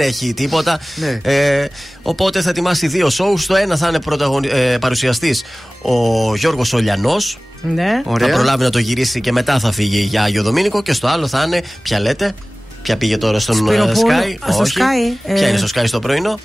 έχει τίποτα. Ναι. Ε, οπότε θα ετοιμάσει δύο shows. Στο ένα θα είναι πρωταγωνι... ε, παρουσιαστής ο Γιώργος Ολιανό. Ναι. Θα προλάβει να το γυρίσει και μετά θα φύγει για Άγιο Δομήνικο. Και στο άλλο θα είναι. Ποια λέτε, Ποια πήγε τώρα στον ε, Σπυροπούλου. Sky. Α, στο Όχι. Sky, ε. Ποια είναι στο Sky στο πρωινό;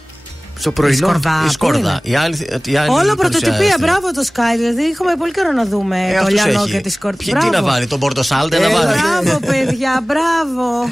Στο πρωινό. Η Σκορδά, Η πού Σκόρδα. είναι; Η άλλη, η άλλη Όλο πρωτοτυπία, παρουσιάστρια. μπράβο το Sky. Δηλαδή, είχαμε πολύ καιρό να δούμε Ε, το αυτούς Λιανό έχει. και τη Σκόρδα. Ποιοι- Τι να βάλει, τον Πορτοσάλτε να Έλα. βάλει; Μπράβο, παιδιά, μπράβο.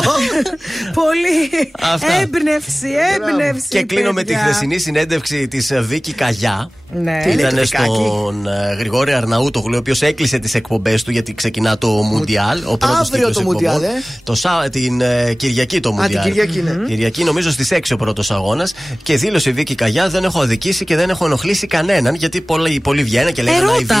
Πολύ Αυτά. έμπνευση, έμπνευση. Και κλείνω με τη παιδιά. χθεσινή συνέντευξη της Βίκη Καγιά. Ναι. Ήταν λέτε, στον ε, Γρηγόρη Αρναούτογλου, ο οποίος έκλεισε τις εκπομπές του γιατί ξεκινά το Μουντιάλ. Ο πρώτος Αύριο κύκλος το εκπομπών. Μουντιάλ, ε. Το Σά- την ε, Κυριακή το την Μουντιάλ. Κυριακή, ναι. Κυριακή, νομίζω στις 6 ο πρώτος αγώνας. Και δήλωσε η Βίκη Καγιά: Δεν έχω αδικήσει και δεν έχω ενοχλήσει κανέναν. Γιατί πολλοί, πολλοί βγαίνουν και λέγανε «Α, η Ερώτα, Βίκη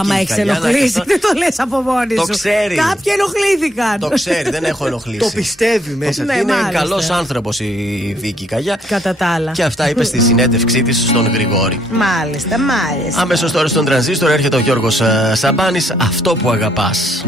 άμα έχεις Καγιά, να ενοχλήσει. και αυτό». Δεν το λες από μόνη Το σου. ξέρει. Κάποιοι ενοχλήθηκαν. Το ξέρει, δεν έχω ενοχλήσει. Το πιστεύει μέσα. Ναι, είναι μάλιστα. καλός άνθρωπος η Βίκη Καγιά. Κατά τα άλλα. Και αυτά είπε στη συνέντευξή της στον Γρηγόρη. Μάλιστα, μάλιστα. Αμέσως τώρα στον τρανζίστορ έρχεται ο Γιώργος Σαμπάνης. Αυτό που αγαπάς.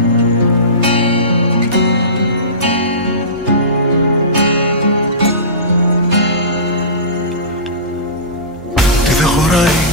Τι δεν χωράει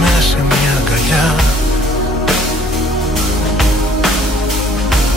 μέσα σε μια αγκαλιά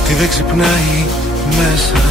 Τι δεν ξυπνάει μέσα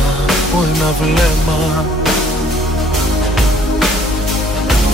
από ένα βλέμμα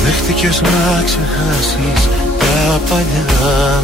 Δέχτηκες να ξεχάσεις τα παλιά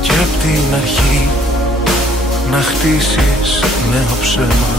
Και απ' την αρχή να χτίσεις νέο ψέμα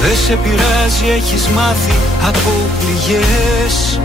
Δεν σε πειράζει έχεις μάθει από πληγές.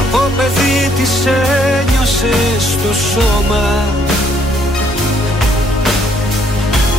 Από παιδί τις ένιωσες στο σώμα.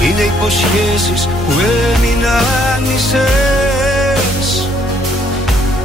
Είναι υποσχέσεις που έμειναν μισές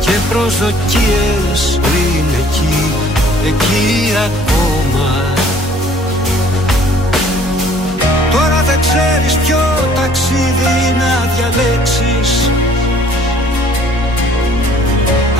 Και προσδοκίες που είναι εκεί, εκεί ακόμα. Τώρα δεν ξέρεις ποιο ταξίδι να διαλέξεις.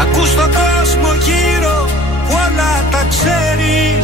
Ακούς τον κόσμο γύρω που όλα τα ξέρει.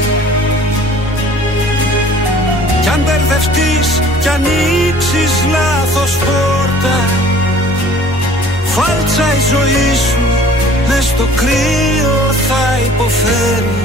Κι αν μπερδευτείς κι ανοίξεις λάθος πόρτα Φάλτσα η ζωή σου μες στο κρύο θα υποφέρει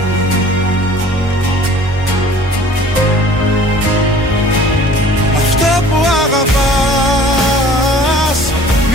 Αυτό που αγαπάς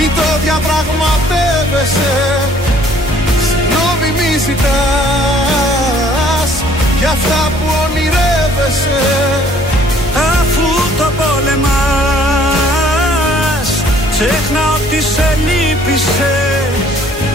Μη το διαπραγματεύεσαι. Συγγνώμη μη ζητάς. Για αυτά που ονειρεύεσαι Αφού το πόλεμας Ξέχνα ότι σε λύπησε.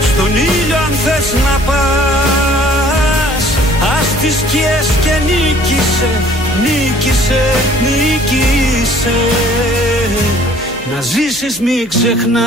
Στον ήλιο αν θες να πας Ας τις σκιές και νίκησε Νίκησε, νίκησε. Να ζήσεις μη ξεχνάς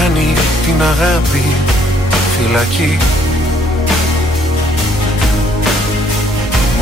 κάνει την αγάπη φυλακή.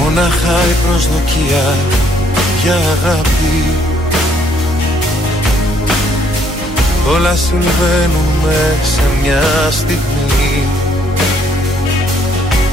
Μονάχα η προσδοκία για αγάπη. Όλα συμβαίνουν μες σε μια στιγμή.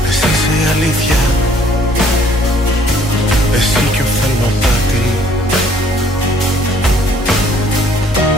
Εσύ είσαι η αλήθεια. Εσύ και ο θελμοπάτη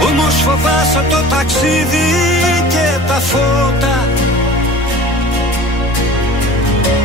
Όμως φοβάσαι το ταξίδι και τα φώτα.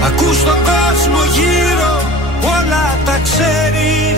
Ακούς τον κόσμο γύρω όλα τα ξέρει.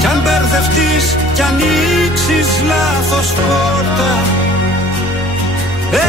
Κι αν μπερδευτείς κι ανοίξεις λάθος πόρτα.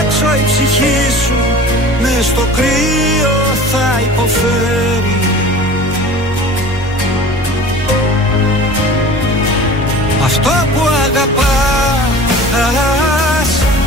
Έξω η ψυχή σου μες στο κρύο θα υποφέρει Αυτό που αγαπάς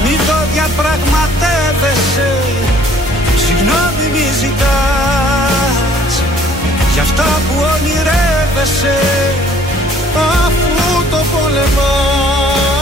Μην το διαπραγματεύεσαι. Συγγνώμη μη ζητάς. Για αυτά που ονειρεύεσαι Αφού το πολεμάς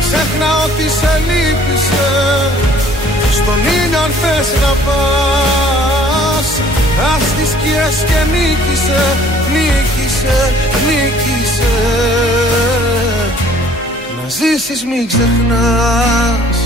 Ξέχνα ότι σε λύπησες. Στον ήλιο αν θες να πας Ας τις σκιές και νίκησε Νίκησε, νίκησε. Να ζήσεις μην ξεχνάς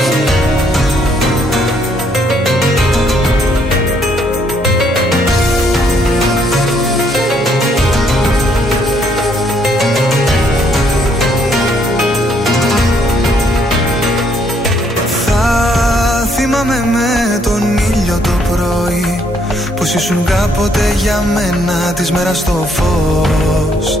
Για μένα της μέρας το φως.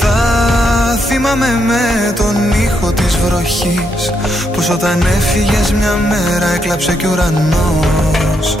Θα θυμάμαι με τον ήχο της βροχής Πως όταν έφυγες μια μέρα έκλαψε κι ουρανός.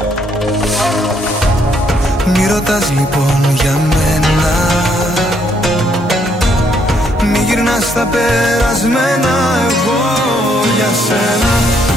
Μη ρωτάς λοιπόν για μένα Μη γυρνάς στα περασμένα Εγώ για σένα.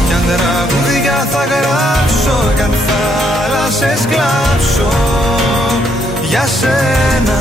Κι αν τραγούδια θα γράψω Κι αν θάλασσες κλάψω Για σένα.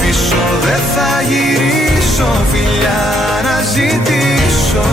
Πίσω δεν θα γυρίσω Φιλιά να ζητήσω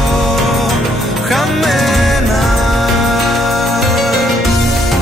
Χαμένα.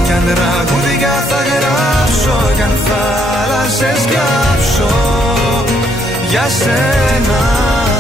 Κι αν τραγούδια θα γράψω Κι αν θάλασσες κλάψω Για σένα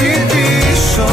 ζητήσω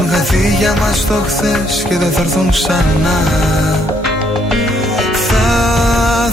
Έχουν χαθεί για μας το χθες και δεν θα έρθουν ξανά. Θα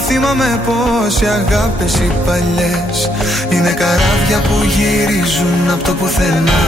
θυμάμαι πως οι αγάπες οι παλιές Είναι καράβια που γυρίζουν από το πουθενά.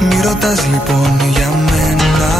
Μη ρωτάς λοιπόν για μένα.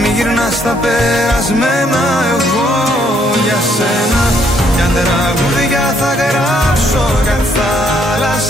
Μη γυρνάς στα περασμένα εγώ για σένα. Κι αν τραγούδια θα γράψω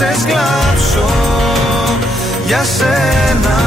Κι αν θάλασσες κλάψω Για σένα.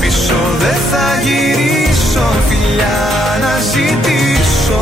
Πίσω δεν θα γυρίσω Φιλιά να ζητήσω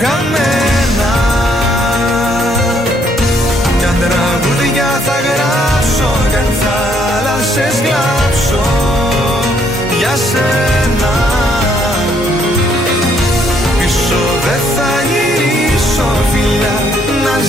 Χαμένα. Κι αν τραγούδια θα γράψω Κι αν θάλασσες κλάψω Για σένα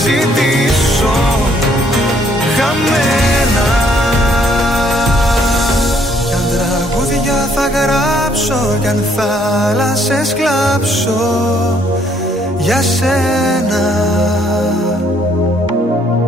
ζητήσω Χαμένα. Κι αν τραγούδια θα γράψω Κι αν θάλασσες κλάψω Για σένα.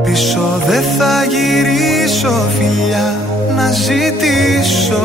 Πίσω δεν θα γυρίσω φιλιά να ζητήσω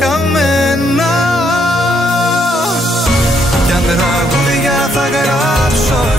χαμένα. Κι αν τραγούδια θα γράψω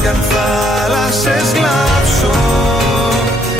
Κι αν θάλασσες κλάψω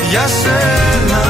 Για σένα.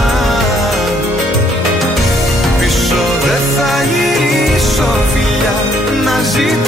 Πίσω δεν θα γυρίσω φιλιά να ζητήσω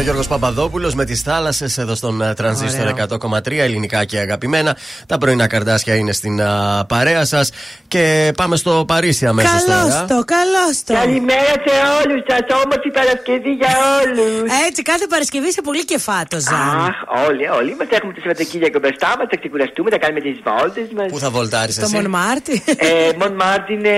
ο Γιώργος Παπαδόπουλος με τις θάλασσες εδώ στον ε, Τρανζίστορ Ωραίο. 100,3 ελληνικά και αγαπημένα. Τα πρωινά καρδάσια είναι στην α, παρέα σας. Και πάμε στο Παρίσι αμέσως Καλώς τώρα. το, καλώς το. Καλημέρα σε όλους σας, όμορφη Παρασκευή για όλους. Έτσι, κάθε Παρασκευή είσαι πολύ κεφάτο, Ζαν. Αχ, όλοι, όλοι μας έχουμε το Σαββατοκύριακο μπροστά μας, θα ξεκουραστούμε, θα κάνουμε τις βόλτες μας. Πού θα βολτάρεις Στο εσύ; Μονμάρτι. Ε, Μον Μάρτιν ε,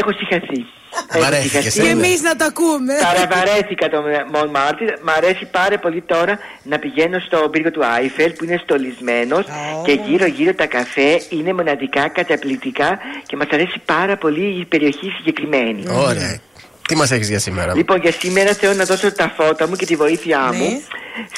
έχω συγχαθεί. Έχω Βαρέθηκες, συγχαθεί. Και εμείς να το ακούμε. Παραβαρέθηκα το Μον Μάρτιν. Μ' αρέσει πάρα πολύ τώρα να πηγαίνω στο πύργο του Άιφελ που είναι στολισμένος και γύρω-γύρω τα καφέ είναι μοναδικά καταπληκτικά και μας αρέσει πάρα πολύ η περιοχή συγκεκριμένη. Ωραία. Τι μας έχεις για σήμερα; Λοιπόν, για σήμερα θέλω να δώσω τα φώτα μου και τη βοήθειά Ναι. μου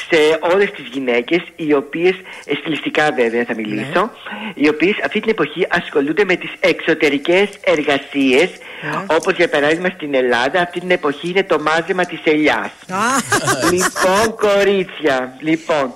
σε όλες τις γυναίκες οι οποίες, ε, στιλιστικά βέβαια θα μιλήσω, Ναι. οι οποίες αυτή την εποχή ασχολούνται με τις εξωτερικές εργασίες, Ναι. όπως για παράδειγμα στην Ελλάδα αυτή την εποχή είναι το μάζεμα της ελιάς. λοιπόν, κορίτσια, λοιπόν,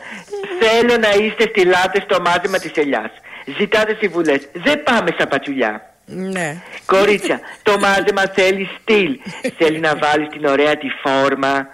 θέλω να είστε στυλάτες στο μάζεμα της ελιάς. Ζητάτε συμβουλές. Δεν πάμε στα πατσουλιά. Ναι. Κορίτσια, το μάζεμα θέλει στυλ. θέλει να βάλεις την ωραία τη φόρμα,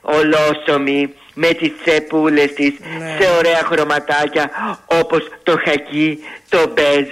ολόσωμη, με τις τσεπούλες της, σε ωραία χρωματάκια, όπως το χακί, το μπέζ.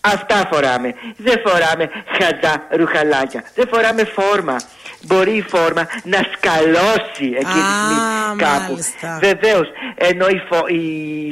Αυτά φοράμε. Δεν φοράμε χαζά ρουχαλάκια. Δεν φοράμε φόρμα. Μπορεί η φόρμα να σκαλώσει εκείνη τη στιγμή κάπου. μάλιστα. Βεβαίως, ενώ η, φο- η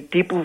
τύπου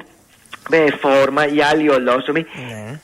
με φόρμα, οι άλλοι ολόσωμοι,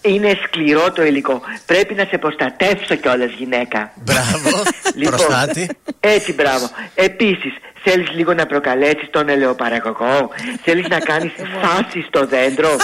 είναι σκληρό το υλικό. Πρέπει να σε προστατεύσω κιόλας, γυναίκα. Μπράβο. Λοιπόν, Προστάτη. Έτσι, μπράβο. Επίσης, Θέλεις λίγο να προκαλέσεις τον ελαιοπαραγωγό; Θέλεις να κάνεις φάση στο δέντρο;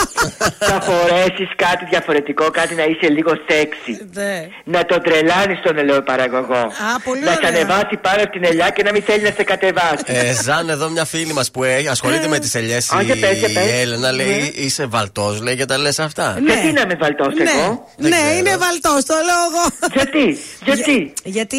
Θα φορέσεις κάτι διαφορετικό Κάτι να είσαι λίγο σεξι Ναι. Να τον τρελάνεις τον ελαιοπαραγωγό Α, πολύ Να σε ωραία. ανεβάσει πάνω από την ελιά και να μην θέλει να σε κατεβάσει Ε, Ζαν, εδώ μια φίλη μας που έχει- ασχολείται με τις ελιές. Α, για πες, για πες. Η Έλενα λέει: Ναι. Είσαι βαλτός, λέει και τα λες αυτά. Γιατί να με βαλτός εγώ; Ναι, είναι βαλτός, το λέω εγώ. Γιατί, γιατί. γιατί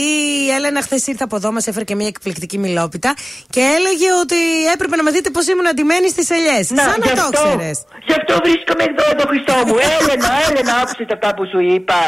η Έλενα χθες ήρθε από εδώ, μας έφερε και μια εκπληκτική μιλόπιτα και έλεγε ότι έπρεπε να με δείτε πώ ήμουν αντιμένη στις ελιές. Να, Σαν γι' να το αυτό. ξέρει. Γι' αυτό βρίσκομαι εδώ, εδώ Χριστό μου. Έλενα, Έλενα, άκουσες αυτά που σου είπα.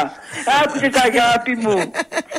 Άκουσες αγάπη μου.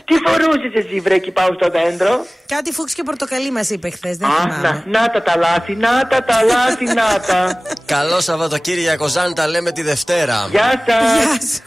Τι φορούσες εσύ, βρε, εκεί πάω στο δέντρο; Κάτι φούξ και πορτοκαλί μας είπε χθες, δεν Α, θυμάμαι. να, να τα τα λάθη, να τα τα λάθη, να τα. Καλό Σαββατοκύριακο, Ζαν, τα λέμε τη Δευτέρα. Γεια σας.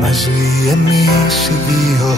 Μαζί εμείς οι δύο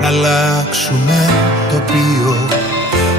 Να αλλάξουμε τοπίο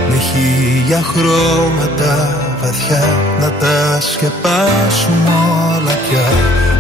Με χίλια χρώματα βαθιά Να τα σκεπάσουμε όλα πια.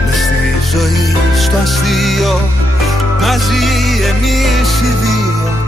Μες στη ζωή στο αστείο. Μαζί εμείς οι δύο.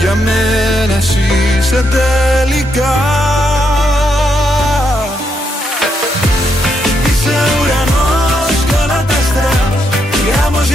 Για μένα εσύ είσαι τελικά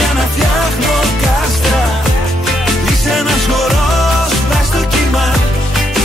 για να φτιάχνω κάστρα. Είσαι ένας χορός μες στο κύμα.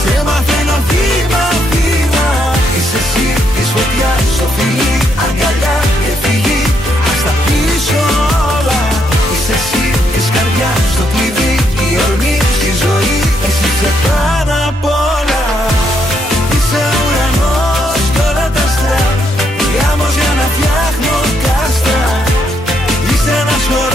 Σε μαθαίνω βήμα βήμα. Είσαι εσύ της φωτιάς στο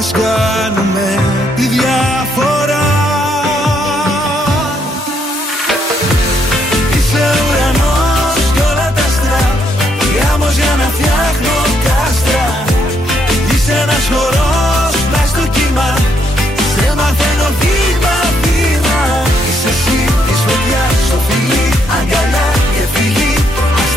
Ας κάνουμε τη διαφορά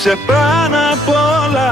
είσαι πάνω απ' όλα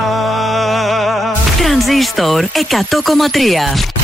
Τρανζίστορ 100,3.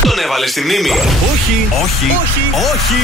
Τον έβαλες στη μνήμη. Όχι, όχι, όχι, όχι.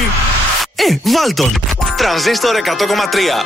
Ε, βάλ τον. Τρανζίστορ 100,3.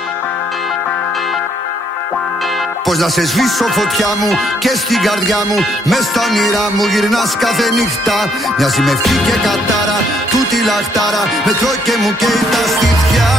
Πως να σε σβήσω φωτιά μου και στην καρδιά μου Μες στα όνειρά μου γυρνάς κάθε νύχτα Μοιάζει με ευχή και κατάρα Τούτη λαχτάρα Με τρώει και μου καίει τα στήθια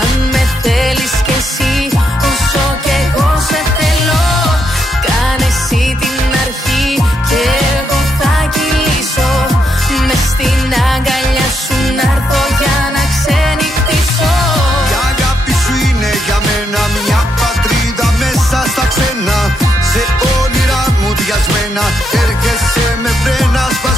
Αν με θέλεις κι εσύ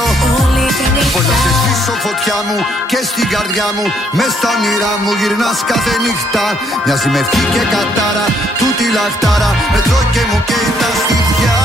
πίνω Όλη τη νύχτα. Πως να σε σβήσω φωτιά μου και στην καρδιά μου. Μες στα όνειρά μου γυρνάς κάθε νύχτα. Μοιάζει με ευχή και κατάρα Τούτη λαχτάρα. Με τρώει και μου καίει τα στήθια.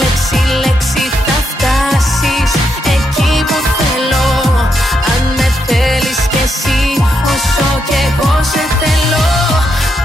Λέξη, λέξη θα φτάσεις. Εκεί που θέλω. Αν με θέλεις κι εσύ όσο κι εγώ σε θέλω.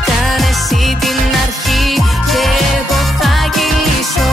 Κάνε εσύ την αρχή και εγώ θα κυλήσω.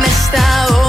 Μες στα όνειρα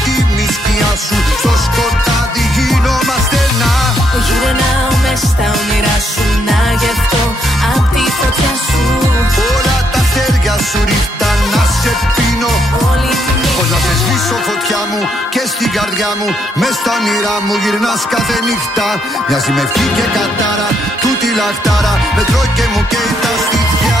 σου ρίχτα να σε πίνω. Όλη τη Πώς να σε σβήσω φωτιά μου και στην καρδιά μου Μες στα όνειρά μου γυρνάς κάθε νύχτα. Μοιάζει με ευχή και κατάρα Τούτη λαχτάρα Με τρώει και μου καίει τα στήθια.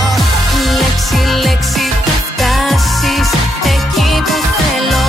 Λέξη, λέξη θα φτάσεις εκεί που θέλω.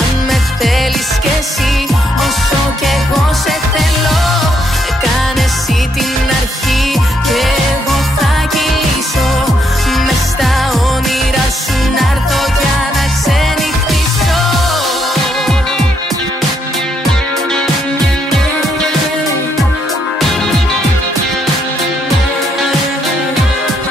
Αν με θέλεις κι εσύ όσο κι εγώ σε θέλω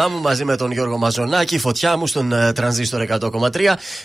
Η Διαδάμου μαζί με τον Γιώργο Μαζονάκη, η φωτιά μου στον ε, τρανζίστορ 100,3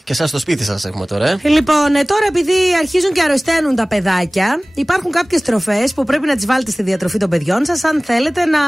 και εσά στο σπίτι σας έχουμε τώρα. ε. Λοιπόν, ε, τώρα επειδή αρχίζουν και αρρωσταίνουν τα παιδάκια, υπάρχουν κάποιες τροφές που πρέπει να τις βάλετε στη διατροφή των παιδιών σας, αν θέλετε να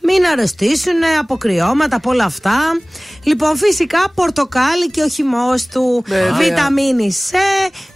μην αρρωστήσουν ε, από κρυώματα, από όλα αυτά. Λοιπόν, φυσικά πορτοκάλι και ο χυμό του. Βέβαια. Βιταμίνη C,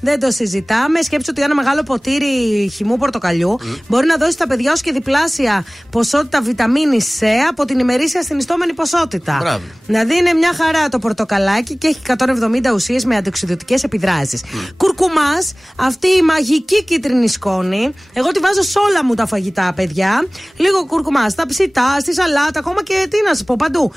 δεν το συζητάμε. Σκέψτε ότι ένα μεγάλο ποτήρι χυμού πορτοκαλιού μπορεί να δώσει στα παιδιά ως και διπλάσια ποσότητα βιταμίνη C από την ημερήσια συνιστόμενη ποσότητα. Μπράβο. Δηλαδή είναι μια χαρά το πορτοκαλάκι και έχει 170 ουσίες με αντιοξυδοτικές επιδράσεις. Κουρκουμάς, αυτή η μαγική κίτρινη σκόνη. Εγώ τη βάζω σε όλα μου τα φαγητά, παιδιά. Λίγο κουρκουμάς στα ψητά, στη σαλάτα, ακόμα και τι να σας πω παντού.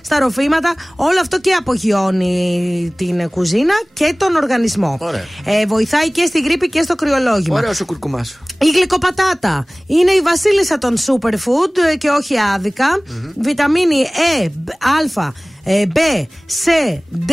Στα ροφήματα. Όλο αυτό και απογειώνει την κουζίνα και τον οργανισμό. Ωραία. Ε, βοηθάει και στη γρήπη και στο κρυολόγημα. Ωραίος ο κουρκουμάς. Η γλυκοπατάτα είναι η βασίλισσα των superfood ε, και όχι άδικα. Βιταμίνη Ε, μπ- Α, ε, B, C, D.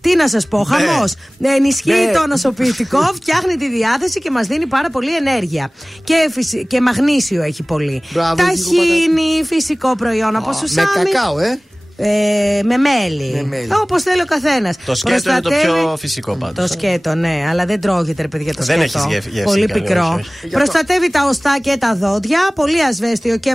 Τι να σας πω, χαμός. Ενισχύει Ναι. το νοσοποιητικό, φτιάχνει τη διάθεση και μας δίνει πάρα πολύ ενέργεια. Και, φυσι- και μαγνήσιο έχει πολύ. Μπράβο, Ταχίνι, φυσικό προϊόν από Με σουσάμι. κακάο, ε. Ε, με μέλι. Με μέλι. Όπως θέλει ο καθένας. Το σκέτο είναι το πιο φυσικό πάντως. Το σκέτο, ναι, αλλά δεν τρώγεται, ρε παιδιά, το Δεν σκέτο. έχεις γεύση, γεύση Πολύ καλή, πικρό. όχι, όχι. Προστατεύει τα οστά και τα δόντια. Πολύ ασβέστιο και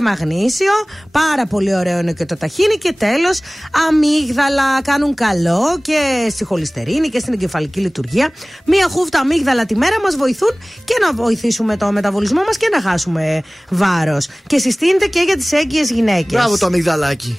μαγνήσιο. Πάρα πολύ ωραίο είναι και το ταχίνι. Και τέλος, αμύγδαλα κάνουν καλό και στη χολυστερίνη και στην εγκεφαλική λειτουργία. Μία χούφτα αμύγδαλα τη μέρα μας βοηθούν και να βοηθήσουμε το μεταβολισμό μας και να χάσουμε βάρος. Και συστήνεται και για τις έγκυες γυναίκες. Μπράβο το αμυγδαλάκι.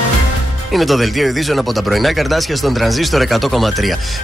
Είναι το δελτίο ειδήσεων από τα πρωινά καρτάσια στον τρανζίστορ 100,3.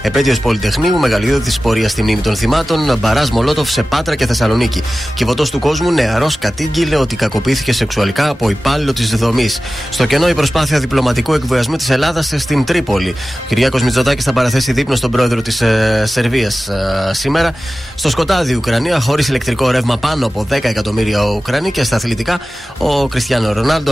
Επέτειος Πολυτεχνείου, μεγαλύτερο της πορείας στη μνήμη των θυμάτων, Μπαράς Μολότοφ σε Πάτρα και Θεσσαλονίκη. Κυβωτό του κόσμου, νεαρός κατήγγειλε ότι κακοποιήθηκε σεξουαλικά από υπάλληλο της δομής. Στο κενό η προσπάθεια διπλωματικού εκβιασμού της Ελλάδας στην Τρίπολη. Ο Κυριάκος Μητσοτάκης θα παραθέσει δείπνο στον πρόεδρο της ε, Σερβίας ε, σήμερα. Στο σκοτάδι Ουκρανία, χωρίς ηλεκτρικό ρεύμα πάνω από 10 εκατομμύρια Ουκρανοί και στα αθλητικά, ο Κριστιανό Ρονάλντο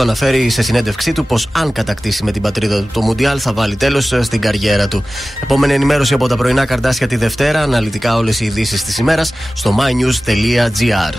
αναφέρει σε συνέντευξή του πως αν κατακτήσει με την πατρίδα του το Μουντιάλ θα βάλει τέλος στην καριέρα του. Επόμενη ενημέρωση από τα πρωινά καρτάσια τη Δευτέρα, αναλυτικά όλες οι ειδήσεις της ημέρας στο mynews.gr.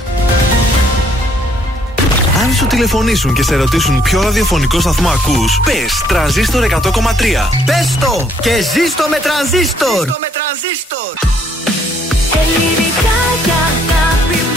Αν σου τηλεφωνήσουν και σε ρωτήσουν ποιο ραδιοφωνικό σταθμό ακούς, πες τρανζίστορ 100,3. Πες το και ζήστο με τρανζίστορ. Ελληνικά και αγαπημένα Τρανζίστορ 100,3 Και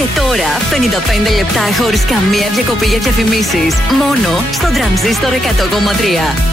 τώρα 55 λεπτά χωρίς καμία διακοπή για διαφημίσεις. Μόνο στο τρανζίστορ 100,3.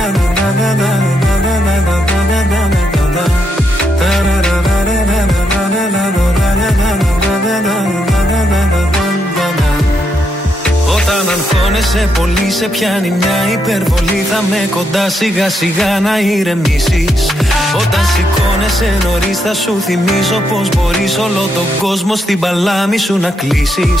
Όταν αγχώνεσαι πολύ σε πιάνει μια υπερβολή. Θα με κοντά σιγά σιγά να ηρεμήσεις. Όταν σηκώνεσαι νωρίς θα σου θυμίζω Πως μπορείς όλο τον κόσμο στην παλάμη σου να κλείσεις.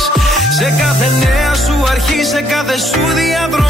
Σε κάθε νέα σου αρχή, σε κάθε σου διαδρομή Θα με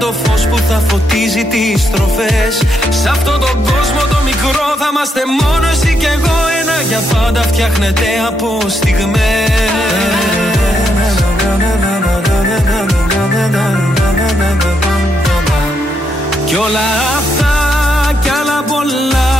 το φως που θα φωτίζει τις στροφές. Σε αυτόν τον κόσμο το μικρό θα είμαστε μόνο εσύ και εγώ. Ένα για πάντα φτιάχνεται από στιγμές. Κι όλα αυτά κι άλλα πολλά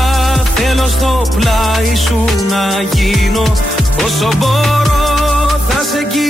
Θέλω στο πλάι σου να γίνω. Όσο μπορώ θα σε κοιτώ Σου το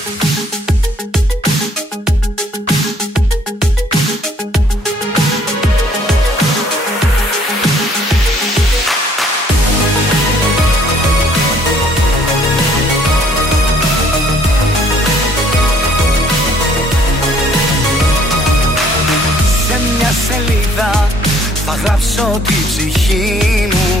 ψυχή μου.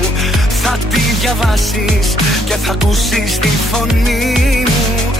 Θα τη διαβάσεις και θα ακούσεις τη φωνή μου.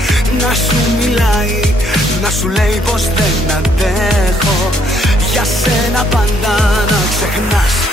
Να σου μιλάει, να σου λέει πως δεν αντέχω. Για σένα πάντα να ξεχνάς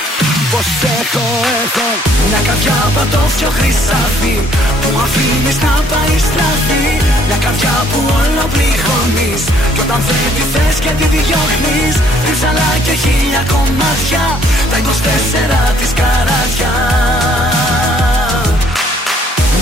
πως έχω, έχω. Μια καρδιά από το πιο χρυσάφι Που αφήνεις να πάει στραφή. Μια καρδιά που όλο πληγώνεις Κι όταν δεν τη θες και τη διώχνεις Τρίψαλα και χίλια κομμάτια Τα 24 της καράτια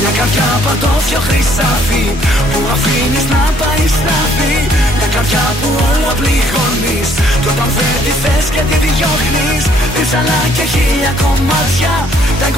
μια καρδιά πατώφιο χρυσάφι Που αφήνεις να πάει στραφή Μια καρδιά που όλο πληγώνεις Κι όταν δεν τη θες και τη διώχνεις. Ρίψαλα και χίλια κομμάτια Τα 24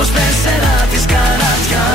της καράτια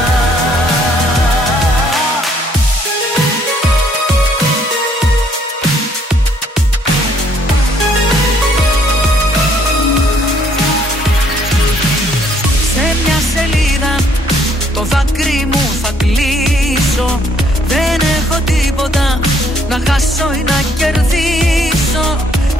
χάσω ή να κερδίσω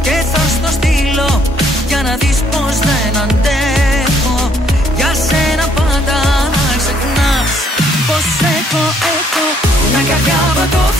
Και θα στο στείλω Για να δεις πως δεν αντέχω. Για σένα πάντα ξεχνάς Πως έχω, έχω Μια καρδιά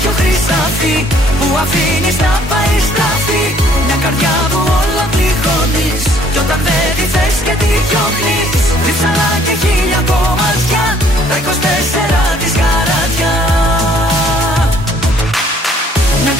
πιο χρυσάφι Που αφήνεις να πάει στραφή Μια καρδιά που όλα πληγώνεις Κι όταν δεν τη θες και τη διώχνεις. Ρίψαλα και χίλια κομμάτια Τα 24 της καράτια Μια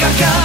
καρδιά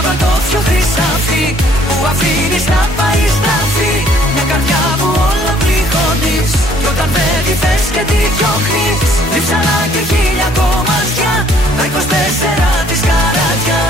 πιο χρυσάφι Που αφήνεις να πάει στραφή. Μια καρδιά που όλα πληγώνεις Κι όταν δεν τη θες και τη διώχνεις. Ρίψαλα και χίλια κομμάτια Τα 24 της καράτια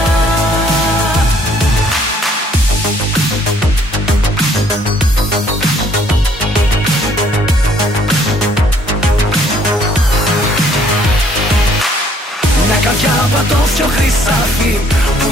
Μια καρδιά πατώφιο χρυσάφι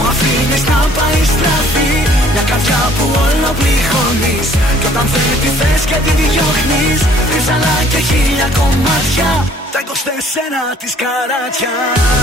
Που αφήνεις να πάει στραφή Μια καρδιά που όλο πληγώνεις. Κι όταν θέλει τη θες και τη διώχνεις Ρίψαλα και χίλια κομμάτια. Τα 24 της καράτια.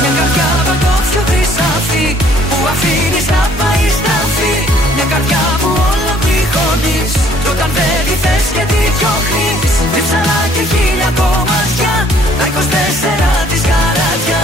Μια καρδιά πατώφιο χρυσάφι Που αφήνεις να πάει στραφή. Μια καρδιά που όλο πληγώνεις. Κι όταν δεν τη θες και τη διώχνεις Ρίψαλα και χίλια κομμάτια. Τα 24 της καράτια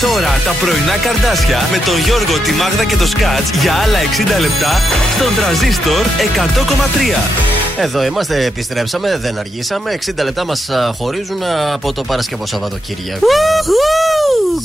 τώρα τα πρωινά καρδάσια με τον Γιώργο, τη Μάγδα και το Σκάτς για άλλα 60 λεπτά στον τραζίστορ 100,3. Εδώ είμαστε, επιστρέψαμε, δεν αργήσαμε. 60 λεπτά μας χωρίζουν α, από το Παρασκευό Σαββατοκύριακο. Woohoo!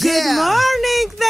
Good morning,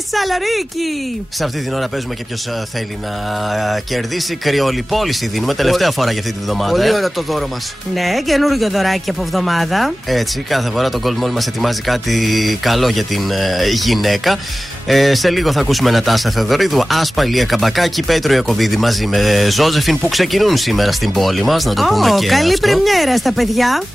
Θεσσαλονίκη! Σε αυτή την ώρα παίζουμε και ποιος θέλει να α, κερδίσει. Κρυόλη πώληση δίνουμε τελευταία φορά για αυτή τη βδομάδα. Πολύ ε. ωραίο το δώρο μας. Ναι, καινούργιο δωράκι από εβδομάδα. Έτσι, κάθε φορά το Gold Mall μας ετοιμάζει κάτι καλό για την ε, γυναίκα. Ε, σε λίγο θα ακούσουμε Νατάσα Θεοδωρίδου, Άσπα Ηλία Καμπακάκη, Πέτρο Ιακοβίδη μαζί με Ζώζεφιν που ξεκινούν σήμερα στην πόλη μας. Να το πούμε Ω, και καλή αυτό. πρεμιέρα στα παιδιά.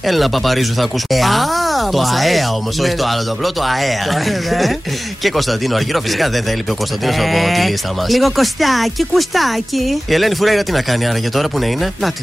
Έλληνα Παπαρίζου θα ακούσουμε. Α, το μας αρέσει. ΑΕΑ όμως, Ναι, όχι ναι. το άλλο το απλό, το ΑΕΑ. ναι. και Κωνσταντίνο Αργύρο, φυσικά δεν θα έλειπε ο Κωνσταντίνος από τη λίστα μας. Ε, Λίγο κοστάκι, κουστάκι. Η Ελένη Φουρέιρα τι να κάνει άραγε τώρα που να είναι; Να τη.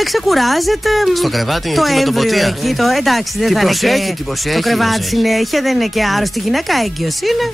Ε, ξεκουράζεται. Στο κρεβάτι, το εκεί με τον έμβριο ποτία. εκεί. Το, εντάξει, δεν Την θα είναι προσέχει, και την προσέχει. Το κρεβάτι Προσέχει. συνέχεια, δεν είναι και άρρωστη γυναίκα, έγκυος είναι.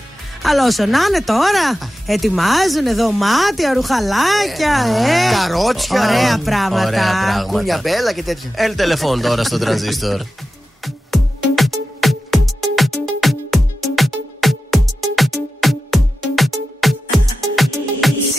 Αλλά όσο να είναι τώρα, ετοιμάζουν δωμάτια, ρουχαλάκια, ε, Καρότσια. Ωραία πράγματα. Ωραία πράγματα. Κούνια μπέλα και τέτοια. Ελ τηλεφών τώρα στο τρανζίστορ.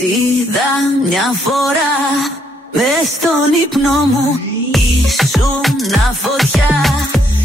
Είδα μια φορά μες στον ύπνο μου Ήσουν φωτιά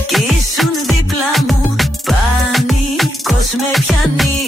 κι ήσουν δίπλα μου Πανικός με πιάνει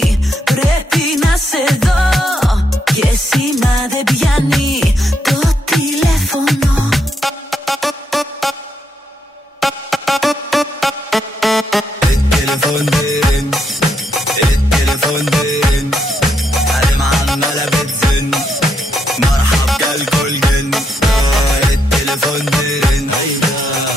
Πρέπει να σε δω. Και σήμα δεν πιάνει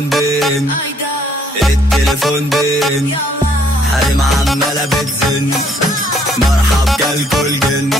التليفون بيرن التليفون بيرن حريم عمالة بتزن. مرحب جالكوا الجن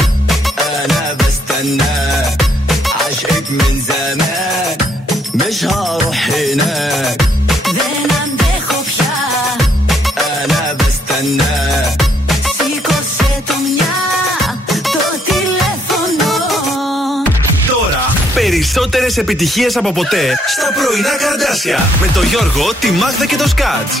περισσότερες επιτυχίες από ποτέ στα πρωινά καρδάσια με το Γιώργο, τη Μάγδα και το Σκάτς.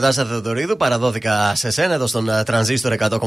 Νατάσα Θεοδωρίδου, παραδόθηκα σε σένα εδώ στον ε, Τρανζίστορ 100,3.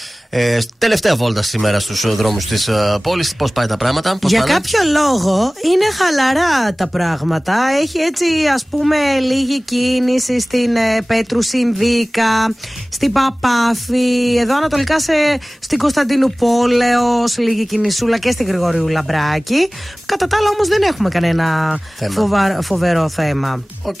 Ε, τελευταία βόλτα σήμερα στους δρόμους της ε, πόλης. Πώς πάει τα πράγματα, πώς Για πάνε; κάποιο λόγο είναι χαλαρά τα πράγματα. Έχει έτσι ας πούμε λίγη κίνηση στην ε, Πέτρου Συνδίκα, στην Παπάφη, εδώ ανατολικά σε, στην Κωνσταντίνου Πόλεως, λίγη κινησούλα και στην Γρηγορίου Λαμπράκη. Κατά τα άλλα όμως δεν έχουμε κανένα Θέμα. φοβα- φοβερό θέμα. Οκ,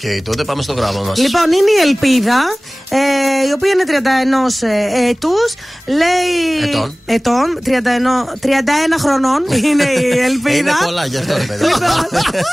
τότε πάμε στο γράμμα μας. Λοιπόν, είναι η Ελπίδα, ε, η οποία είναι 31 ε, έτους, λέει... Ετών. Ετών, 31, 31 χρονών είναι η Ελπίδα. Είναι πολλά γι' αυτό, ρε παιδί. Λοιπόν,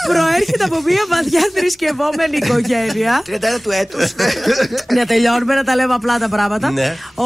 προέρχεται από μια βαθιά θρησκευόμενη οικογένεια. 31 του έτους. Να τελειώνουμε να τα λέμε απλά τα πράγματα. Ναι. Ο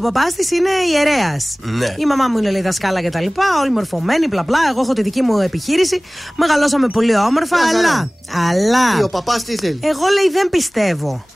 παπάς της είναι ιερέας. Ναι. Η μαμά μου είναι λέει δασκάλα και τα λοιπά. Όλοι μορφωμένοι, μπλα μπλα. Εγώ έχω τη δική μου επιχείρηση. Μεγαλώσαμε πολύ όμορφα, Μια χαρά. αλλά. Αλλά. Ή ο παπάς τι θέλει. Εγώ λέει δεν πιστεύω.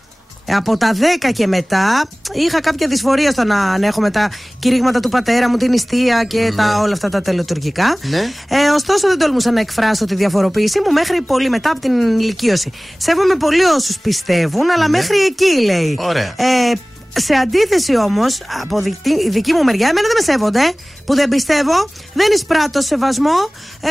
Από τα 10 και μετά είχα κάποια δυσφορία στο να ανέχομαι τα κηρύγματα του πατέρα μου, την νηστεία και τα, όλα αυτά τα τελετουργικά. Ναι. Ε, ωστόσο δεν τολμούσα να εκφράσω τη διαφοροποίησή μου μέχρι πολύ μετά από την ηλικίωση. Σέβομαι πολύ όσους πιστεύουν, αλλά μέχρι εκεί λέει. Ωραία. Ε, σε αντίθεση όμως, από δική, δική μου μεριά, εμένα δεν με σέβονται, που δεν πιστεύω, δεν εισπράττω σεβασμό ε,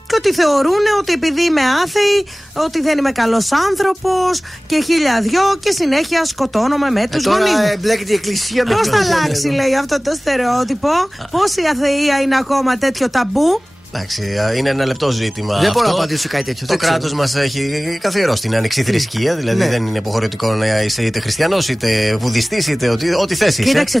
και ότι θεωρούν ότι επειδή είμαι άθεη, ότι δεν είμαι καλός άνθρωπος και χίλια δυο και συνέχεια σκοτώνομαι με τους Ε, τώρα γονείς μου. εμπλέκεται η εκκλησία με Πώς το θα αλλάξει, λέει αυτό το στερεότυπο, Πώ η αθεία είναι ακόμα τέτοιο ταμπού; Εντάξει, α, είναι ένα λεπτό ζήτημα. Δεν μπορώ αυτό. να απαντήσω κάτι τέτοιο. Το δεν ξέρω. κράτος μας έχει καθιερώσει την ανοιξή θρησκεία. Δηλαδή Ναι. δεν είναι υποχρεωτικό να είσαι είτε χριστιανός, είτε βουδιστής, είτε ό,τι, ό,τι θες είσαι. Κοίταξε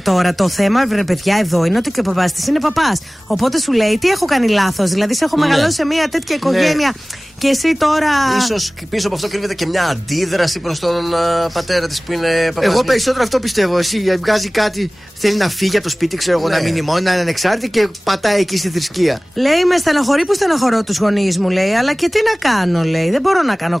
τώρα, το θέμα, βρε παιδιά, εδώ είναι ότι και ο παπάς της είναι παπάς. Οπότε σου λέει, τι έχω κάνει λάθος. Δηλαδή, σε έχω Ναι. μεγαλώσει σε μια τέτοια οικογένεια και εσύ τώρα. Ίσως πίσω από αυτό κρύβεται και μια αντίδραση προς τον α, πατέρα της που είναι παπάς. Εγώ περισσότερο αυτό πιστεύω. Εσύ βγάζει κάτι, θέλει να φύγει από το σπίτι, ξέρω εγώ, Ναι. να μείνει μόνο, να είναι ανεξάρτητη και πατάει εκεί στη θρησκεία. Λέει, με στεναχωρεί που στεναχωρώ τους γονείς μου, λέει. Αλλά και τι να κάνω, λέει. Δεν μπορώ να κάνω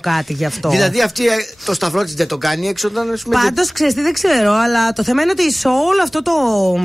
κάτι γι' αυτό. Δηλαδή αυτή ε, το σταυρό της δεν το κάνει έξω όταν ας πούμε, Πάντως, ξέρεις τι, δεν ξέρω, αλλά το θέμα είναι ότι σε όλο αυτό το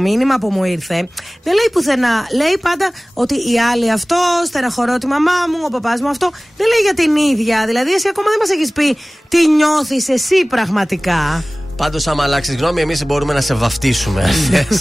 μήνυμα που μου ήρθε, δεν λέει πουθενά. Λέει πάντα ότι η άλλη αυτό, στεναχωρώ τη μαμά μου, ο παπάς μου αυτό. Δεν λέει για την ίδια. Δηλαδή, εσύ ακόμα δεν μας έχεις πει τι νιώθεις εσύ πραγματικά. Πάντως, άμα αλλάξεις γνώμη, εμείς μπορούμε να σε βαφτίσουμε. αν θες.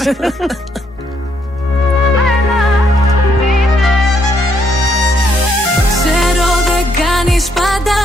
Ξέρω δεν κάνεις πάντα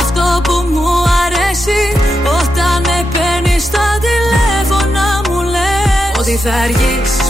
αυτό που μου αρέσει Όταν με παίρνεις στα τηλέφωνα μου λες Ότι θα αργήσεις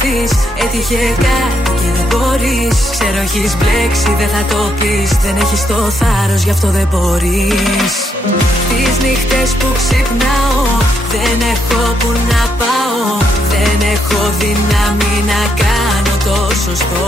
πριν να έρθεις Έτυχε κάτι και δεν μπορείς. Ξέρω έχεις μπλέξει δεν θα το πεις. Δεν έχεις το θάρρος γι' αυτό δεν μπορείς. Τις νύχτες που ξυπνάω Δεν έχω που να πάω. Δεν έχω δύναμη να κάνω το σωστό.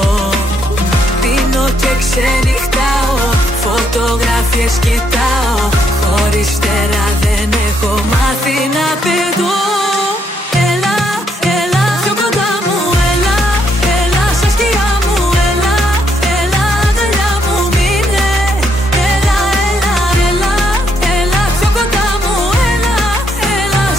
Πίνω και ξενυχτάω Φωτογραφίες κοιτάω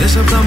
Δες απ' τα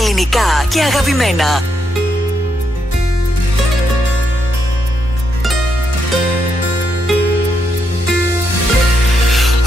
Ελληνικά και αγαπημένα.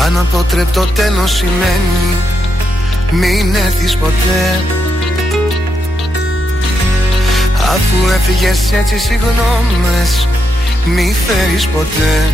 Αναποτρεπτό τέλος σημαίνει Μην έρθεις ποτέ. Αφού έφυγες έτσι συγγνώμες Μη φέρεις ποτέ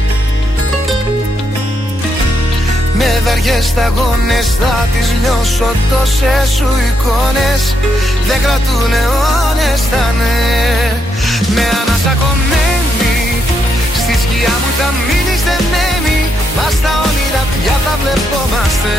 Με βαριές σταγόνες θα τις λιώσω Τόσες σου εικόνες. Δεν κρατούν αιώνες θα ναι. Με ανασακωμένη Στη σκιά μου θα μείνεις δεμένη. Μας στα όνειρα πια θα βλεπόμαστε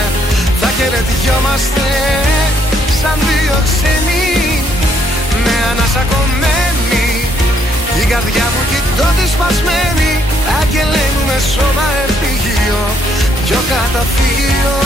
Θα χαιρετιόμαστε. Σαν δύο ξένοι Με ανασακωμένη. Η καρδιά μου κοιτά κοιτώ τη σπασμένη Άγγελέ μου με σώμα επίγειο Πιο καταφύγιο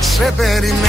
σε περιμένει;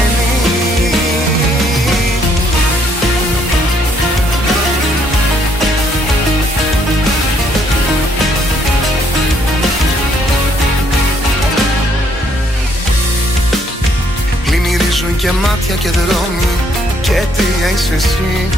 Πλημμυρίζουν και μάτια και δρόμοι. Και τι είσαι εσύ;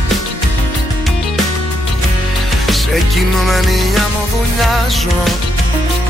Σε κοινωνία μου βουλιάζω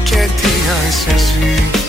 Και τι είσαι εσύ;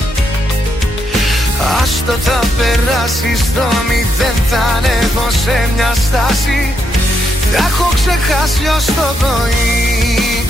Άστο θα περάσεις στο μηδέν θα ανέβω σε μια στάση. Θα έχω ξεχάσει ως το πρωί.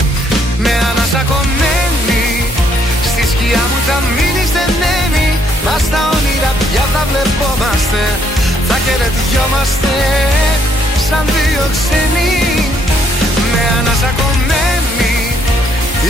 Με ανασακωμένη Στη σκιά μου θα μείνεις δεμένη Μας στα όνειρα πια θα βλεπόμαστε. Θα χαιρετιόμαστε σαν δύο ξένοι. Με ανασακωμένη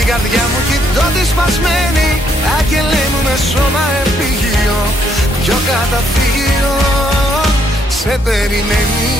η καρδιά μου κοιτώ τη σπασμένη Άγγελέ μου με σώμα επίγειο Πιο καταφύγιο σε περιμένει.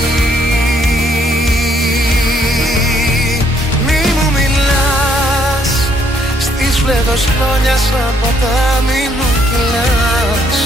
Μη μου μιλάς Στις φλέδος χρόνια σαν ποτάμι μου κυλάς.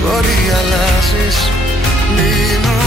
Μπορεί αλλάζεις Μη μου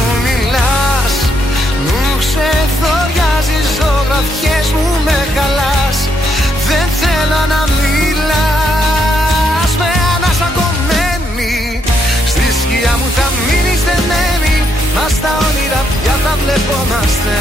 πια θα βλεπόμαστε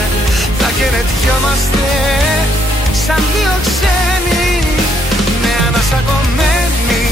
Θα χαιρετιόμαστε Σαν δύο ξένοι Με ανασακωμένη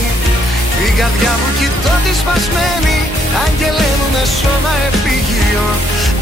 Την καρδιά μου κοιτώ τη σπασμένη Άγγελέ μου με σώμα επίγειο.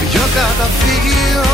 Δυο καταφύγιο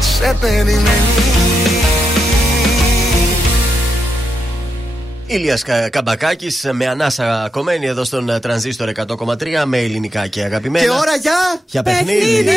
Σε περιμένει. Ήλια Καμπακάκης με ανάσα κομμένη εδώ στον ε, τρανζίστορ 100,3 με ελληνικά και αγαπημένα. Και ώρα για, για παιχνίδι.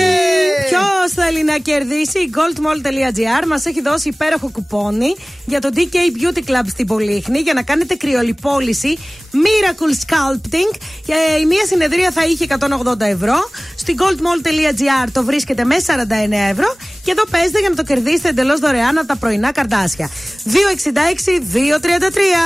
Ποιος θέλει να κερδίσει, goldmall.gr μας έχει δώσει υπέροχο κουπόνι για το DK Beauty Club στην Πολύχνη για να κάνετε κρυολιπόληση Miracle Sculpting. Και η μία συνεδρία θα είχε 180 ευρώ. Στην goldmall.gr το βρίσκεται με 49 ευρώ. Και εδώ παίζετε για να το κερδίσετε εντελώς δωρεάν από τα πρωινά καρδάσια. 266-233.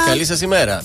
Καλή σας ημέρα.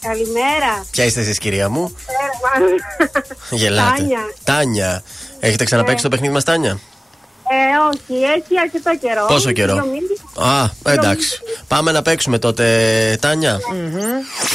Καλημέρα. Ποια είστε εσείς, κυρία μου; Γελάτε. Τάνια. Τάνια. Έχετε ξαναπέξει το παιχνίδι μας, Τάνια; Ε, όχι, έχει αρκετό καιρό. Πόσο καιρό; Δύο μήνες. Α, εντάξει. Πάμε να παίξουμε τότε, Τάνια.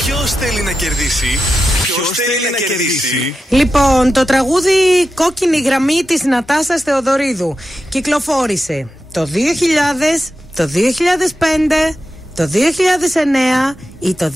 Ποιος θέλει να κερδίσει, Ποιος θέλει να κερδίσει; Λοιπόν, το τραγούδι Κόκκινη γραμμή της Νατάσας Θεοδωρίδου κυκλοφόρησε το 2000, το 2005, το 2009 ή το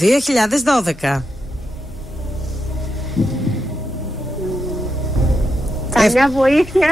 2012. Καμιά βοήθεια.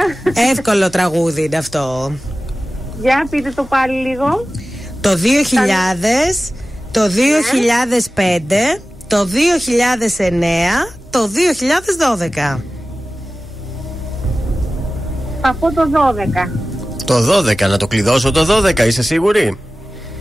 Εύκολο τραγούδι είναι αυτό. Για πείτε το πάλι λίγο. Το 2000, το 2005, το 2009, το 2012. Θα πω το 12. Το 12, να το κλειδώσω το 12, είσαι σίγουρη;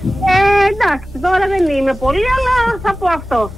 Ε, εντάξει, τώρα δεν είμαι πολύ, αλλά θα πω αυτό.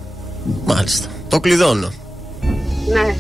Μάλιστα. Το κλειδώνω. Ναι.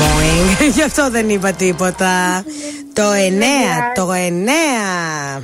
Boing. Γι' αυτό δεν είπα τίποτα. Το 9, το 9.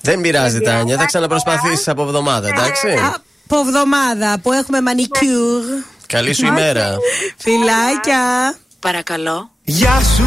Δεν πειράζει, Τάνια. Θα ξαναπροσπαθήσεις από εβδομάδα, εντάξει. Από εβδομάδα που έχουμε μανικιούρ. Καλή σου ημέρα. Φιλάκια. Παρακαλώ. Γεια σου,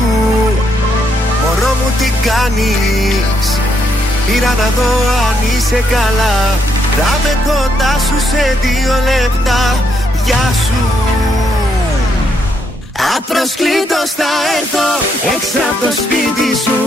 μωρό μου τι κάνεις; Πήρα να δω αν είσαι καλά Θα με κοντά σου σε δύο λεπτά Γεια σου Απροσκλήτως θα έρθω. Έξω από το σπίτι σου.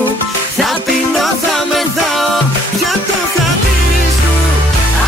Θα πεινώ, θα μεθάω. Για το χατήρι σου.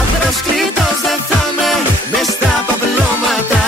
Απροσκλήτως δεν θα με μες στα παπλώματα.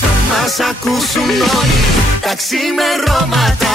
Θα μας ακούσουν όλοι τα ξημερώματα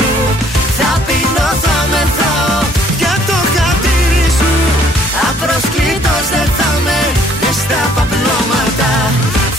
Θα πίνω, θα μεθάω Για το χατήρι σου. Απροσκλήτως δεν θα με Μες στα παπλώματα.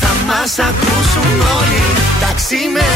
Θα μας ακούσουν όλοι. Τα ξημερώματα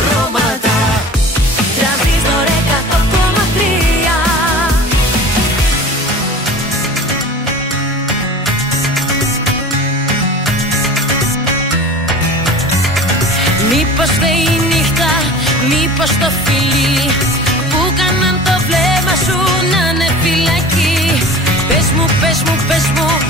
μου, πες μου,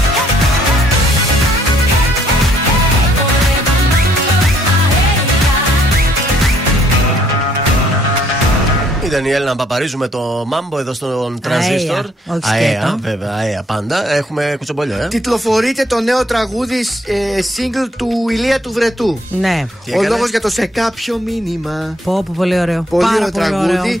Ήταν η Έλληνα Παπαρίζου με το μάμπο εδώ στον τρανζίστορ. όχι αέα σκέτο. βέβαια, αέα πάντα. Έχουμε κουτσομπολιό, ε. Τιτλοφορείται το νέο τραγούδι ε, single του Ηλία του Βρετού. Ναι. Τι Ο έκανες; λόγος για το σε κάποιο μήνυμα. Πω, πω, πολύ ωραίο. Πολύ Πάρα ωραίο πολύ τραγούδι. ωραίο.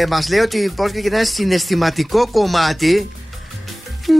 Ε, Μας λέει ότι πρόκειται για ένα συναισθηματικό κομμάτι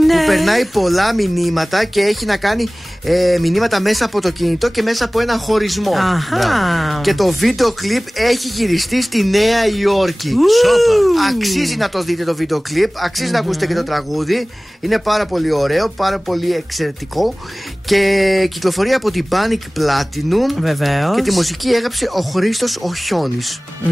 Ναι. που περνάει πολλά μηνύματα και έχει να κάνει ε, μηνύματα μέσα από το κινητό και μέσα από ένα χωρισμό. Αχα. Μπράβο. Και το βίντεο κλιπ έχει γυριστεί στη Νέα Υόρκη. Σόπα. Αξίζει να το δείτε το βίντεο κλιπ, αξίζει να ακούσετε και το τραγούδι. Είναι πάρα πολύ ωραίο, πάρα πολύ εξαιρετικό. Και κυκλοφορεί από την Panic Platinum. Βεβαίως. Και τη μουσική έγραψε ο Χρήστος ο Χιόνι.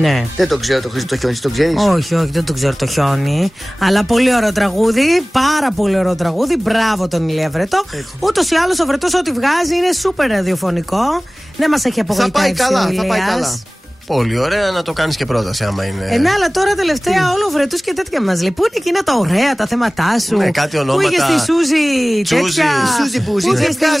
Ναι. Δεν το ξέρω το Χρήστο ο Χιόνι, το ξέρεις; Όχι, όχι, δεν το ξέρω το χιόνι. Αλλά πολύ ωραίο τραγούδι. Πάρα πολύ ωραίο τραγούδι. Μπράβο τον Ηλία Βρετό. Ούτως ή άλλως ο Βρετό ό,τι βγάζει είναι σούπερ ραδιοφωνικό. Δεν μας έχει Θα απογοητεύσει. πάει καλά, ο θα πάει Ηλίας. καλά. Πολύ ωραία να το κάνεις και πρόταση, άμα είναι. Ε, ναι, αλλά τώρα τελευταία όλο βρετούς και τέτοια μας λέει. Πού είναι εκείνα τα ωραία τα θέματα σου; Ναι, κάτι ονόματα. Που είχε στη Σούζη Τσούζη. τέτοια; Η Σούζη Μπούζη Που δεν είχε βγάζει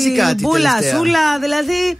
στη κάτι Μπούλα, τελευταία. Σούλα. Δηλαδή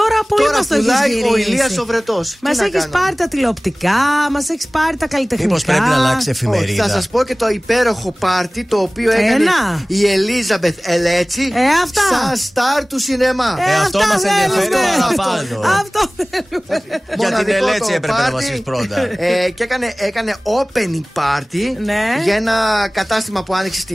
τώρα πολύ Τώρα μα το έχεις πουλάει ο γυρίσει. Ηλίας ο Βρετός. Τι Μας να έχεις κάνουμε. πάρει τα τηλεοπτικά, μας έχεις πάρει τα καλλιτεχνικά. Μήπως πρέπει να αλλάξει Όχι, εφημερίδα. θα σας πω και το υπέροχο πάρτι το οποίο έκανε Ένα. η Ελίζαμπεθ Ελέτσι Ε, αυτά. σαν στάρ του σινεμά. Ε, αυτό αυτά μας ενδιαφέρει θέλουμε. παραπάνω. Αυτό θέλουμε. Για την Μοναδικό Ελέτσι το έπρεπε να πάρτι. μας πεις πρώτα. Ε, και έκανε, έκανε opening party Ναι. για ένα κατάστημα που άνοιξε στη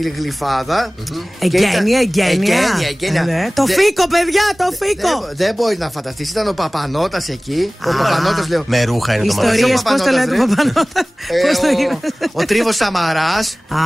Γλυφάδα. Και ήταν- Εγγένεια, εγγένεια. Εγγένεια, εγγένεια. Ε, ναι. Το Δεν- φίκο, παιδιά, το φίκο. Δεν, δεν μπορείς να φανταστείς. Ήταν ο Παπανότα εκεί. Ο Παπανότα λέω. Με ρούχα είναι το Ιστορίε, μαγαζί. Ο πώς το Παπανώτας, λέτε, ρε. Παπανότα. Ε, Πώς το ο- είπε. Ο Τρίβο Σαμαράς. Α,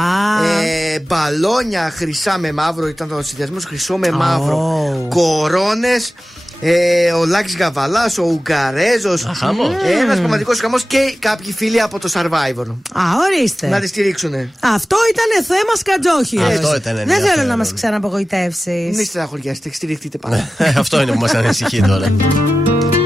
Ε, μπαλόνια χρυσά με μαύρο, ήταν ο συνδυασμός χρυσό με μαύρο. Κορώνες. Ε, ο Λάκης Γαβαλάς, ο Ουγγαρέζος. χαμός. Ένας πραγματικός χαμός και κάποιοι φίλοι από το Survivor. Α, ορίστε. Να τη στηρίξουνε. Αυτό ήταν θέμα σκατζόχυρο. Αυτό ήταν Δεν θέλω ενδιαφέρον. να μας ξαναπογοητεύσεις. Μην στεναχωριάστε, στηριχτείτε πάντα. Ε, Αυτό είναι που μας ανησυχεί τώρα.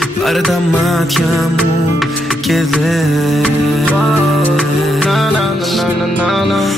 Πάρε τα μάτια μου και δες.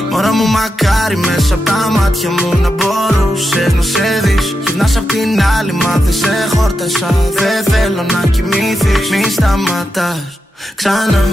Μωρά μου μακάρι μέσα από τα μάτια μου να μπορούσες να σε δεις. Γυρνάς απ' την άλλη μα δεν σε χόρτασα. Δεν θέλω να κοιμηθείς. Μη σταματάς. Ξανά.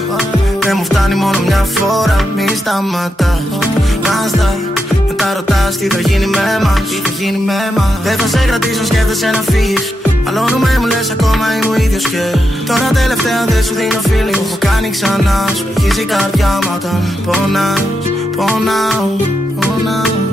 Δεν μου φτάνει μόνο μια φορά. Μη σταματάς. Μάστα μετά ρωτάς τι θα γίνει με μας. Τι θα γίνει με μας. Δεν θα σε κρατήσω σκέφτεσαι να φύγεις Μαλώνουμε μου λες ακόμα είμαι ο ίδιος και Τώρα τελευταία δεν σου δίνω feeling. Έχω κάνει ξανά Σου πληγίζει η καρδιά μου όταν πονάς. Πονάω, πονάω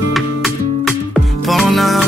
Πονάς,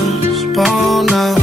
πονάω.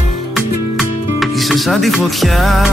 Είσαι σαν τη φωτιά.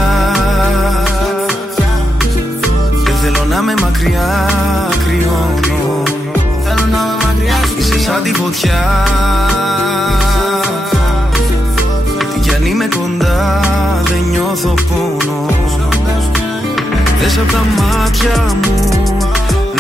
Δεν θέλω να με μακριά κρυώνω. Θέλω να με μακριά σου Είσαι σαν τη φωτιά νιώθω πόνο. Δες απ' τα μάτια μου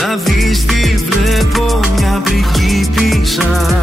Να δεις τι βλέπω μια πριγκίπισσα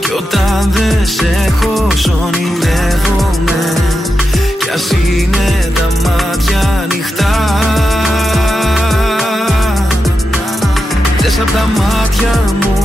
Κι όταν δεν σε έχω σ' ονειρεύομαι Κι ας είναι τα μάτια ανοιχτά. Δες απ' τα μάτια μου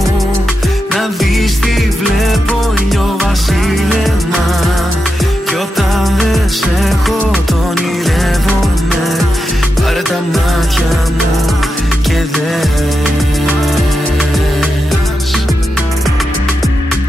όταν δεν σε έχω το ονειρεύομαι. Πάρε τα μάτια μου και δες.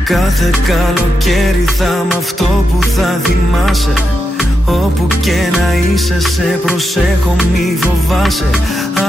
Κάθε καλοκαίρι θα είμαι αυτό που θα θυμάσαι. Όπου και να είσαι σε προσέχω μη φοβάσαι.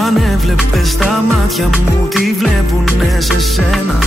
Αν έβλεπες τα μάτια μου τι βλέπουνε σε σένα;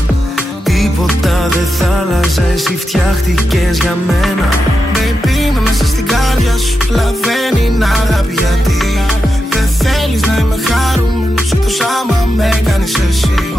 Τίποτα δεν θα άλλαζε εσύ φτιάχτηκες για μένα. Baby είμαι μέσα στην κάρδια σου Αλλά δεν είναι αγάπη γιατί Δεν θέλεις να είμαι χαρούμενος Εκτός άμα με κάνεις εσύ.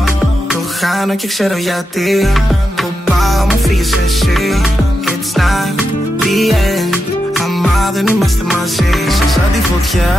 Το χάνω και ξέρω γιατί Που πάω μου φύγεις εσύ. It's not the end Άμα δεν είμαστε μαζί. Είσαι σαν τη φωτιά.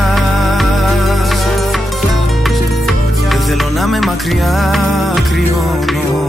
Δεν θέλω να με μακριά κρυώνω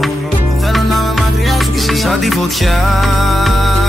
Θέλω να είμαι μακριά σου Είσαι κρυώνω. σαν τη φωτιά. Τι κι αν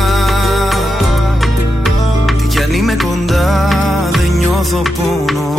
είμαι κοντά δεν νιώθω πόνο.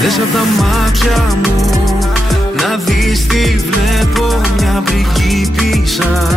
Δες απ' τα μάτια μου Να δεις τι βλέπω μια πριγκίπισσα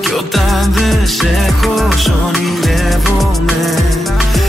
Κι όταν δεν σε έχω σ' ονειρεύομαι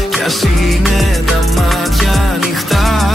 Κι ας είναι τα μάτια ανοιχτά.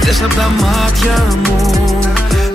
Δες απ' τα μάτια μου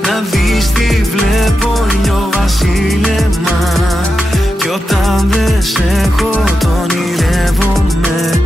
Να δεις τι βλέπω βασίλεμα όταν δεν σε έχω το ονειρεύομαι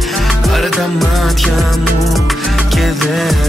Πάρε τα μάτια μου και δες.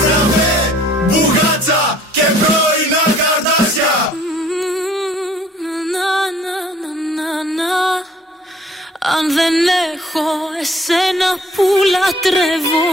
Θέλουμε μπουγάτσα και πρώινα καρτάσια Να να να να. Αν δεν έχω εσένα που λατρεύω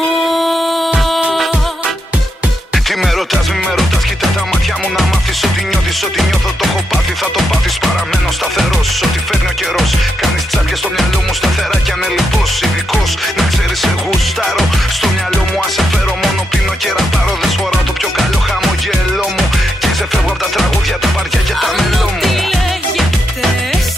ρωτάς, μη με ρωτάς, κοίτα τα μάτια μου να μάθεις ότι νιώθεις. Ό,τι νιώθω το έχω πάθει, θα το πάθεις. Παραμένω σταθερός. Ό,τι φέρνει ο καιρός. Κάνεις τσάπια στο μυαλό μου σταθερά και ανελειπώς. Ειδικός να ξέρεις, σε γουστάρω. Στο μυαλό μου άσε φέρω μόνο πίνω και ραπάρω.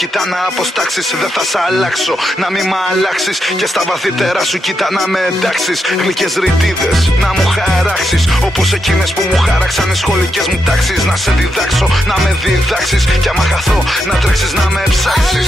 Κοιτά να αποστάξεις. Δεν θα σ' αλλάξω, να μην μ' αλλάξεις. Και στα βαθύτερα σου κοιτά να με εντάξεις. Γλυκές ρητίδες να μου χαράξεις. Όπως εκείνες που μου χάραξαν οι σχολικές μου τάξεις. Να σε διδάξω, να με διδάξεις. Και άμα χαθώ, να τρέξεις να με ψάξεις.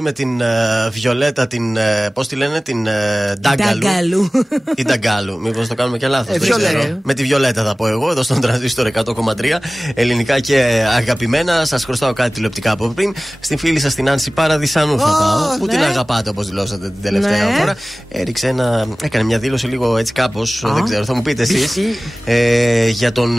Μαζί με την ε, Βιολέτα, την. Ε, Πώς τη λένε, την ε, Ντάγκαλου. Νταγκαλού. Ή Νταγκάλου. Μήπως το κάνουμε και λάθος. Ε, Βιολέτα. Με τη Βιολέτα θα πω εγώ, εδώ στον τρανζίστορ 100,3. Ελληνικά και αγαπημένα. Σας χρωστάω κάτι τηλεοπτικά από πριν. Στην φίλη σας την Άνση Παραδισανού θα Ω, πάω. Που ναι. την αγαπάτε όπως δηλώσατε την τελευταία Ναι. φορά. Έριξε ένα. Έκανε μια δήλωση λίγο έτσι κάπως. Δεν ξέρω, θα μου πείτε εσείς. Ισχύει. Ε, για τον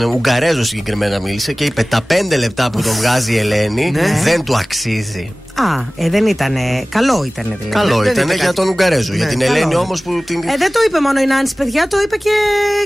Ουγγαρέζο συγκεκριμένα μίλησε και είπε τα πέντε λεπτά που τον βγάζει η Ελένη Ναι. δεν του αξίζει. Α, ε, δεν ήτανε. Καλό ήτανε δηλαδή. Καλό δεν ήταν είπε για κάτι. τον Ουγγαρέζο. Για Ναι, την καλό Ελένη είναι. όμως που την. Ε, δεν το είπε μόνο η Νάνση, παιδιά, το είπε και,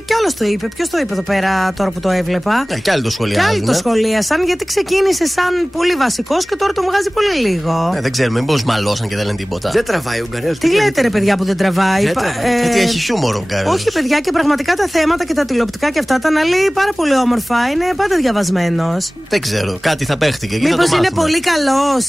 και άλλος το είπε. Ποιος το είπε εδώ πέρα τώρα που το έβλεπα; Ναι, και άλλοι το Και σχολιάζουν. άλλοι το σχολίασαν γιατί ξεκίνησε σαν πολύ βασικός και τώρα τον βγάζει πολύ λίγο. Ναι, δεν ξέρουμε, μήπως μαλώσαν και δεν λένε τίποτα. Δεν τραβάει ο Ουγγαρέζος. Τι λέτε ρε παιδιά που δεν τραβάει; Δεν Πα- τραβάει. ε, Γιατί έχει χιούμορ ο Ουγγαρέζος. Όχι παιδιά και πραγματικά τα θέματα και τα τηλεοπτικά και αυτά τα αναλύει πάρα πολύ όμορφα. Είναι πάντα διαβασμένος. Δεν ξέρω, κάτι θα παίχτηκε. εκεί θα Μήπως το είναι μάθουμε. πολύ καλός.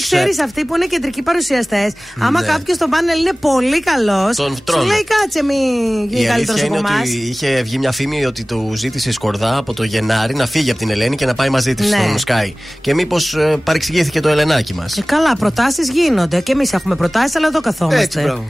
Γιατί ε, ξέρεις αυτοί που είναι κεντρικοί παρουσιαστές, άμα Ναι. κάποιος στο πάνελ είναι πολύ καλός, Τον σου τρώνε. λέει κάτσε μη Η γίνει καλύτερος αλήθεια από είναι εμά. ότι είχε βγει μια φήμη ότι του ζήτησε η Σκορδά από το Γενάρη να φύγει από την Ελένη και να πάει μαζί της Ναι. στον Sky. Και μήπως παρεξηγήθηκε το Ελενάκι μας. Ε, καλά, προτάσεις γίνονται. Και εμείς έχουμε προτάσεις, αλλά εδώ καθόμαστε. Έτσι, μπράβο.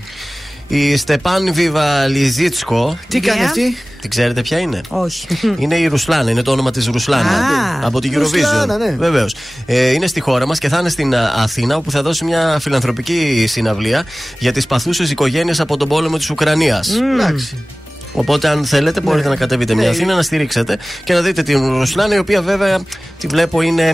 Η Στεπάν Βιβα Λιζίτσκο. Τι κάνει Yeah. αυτή; Την ξέρετε ποια είναι; Όχι. Είναι η Ρουσλάνα, είναι το όνομα της Ρουσλάνα. Α, από την Eurovision. Ρουσλάνα, ναι. Βεβαίως. Ε, είναι στη χώρα μας και θα είναι στην α, Αθήνα, όπου θα δώσει μια φιλανθρωπική συναυλία για τις παθούσες οικογένειες από τον πόλεμο της Ουκρανίας. Εντάξει. Οπότε, αν θέλετε, μπορείτε να κατεβείτε μια Ναι. Αθήνα να στηρίξετε και να δείτε την Ρουσλάνα, η οποία βέβαια τη βλέπω είναι.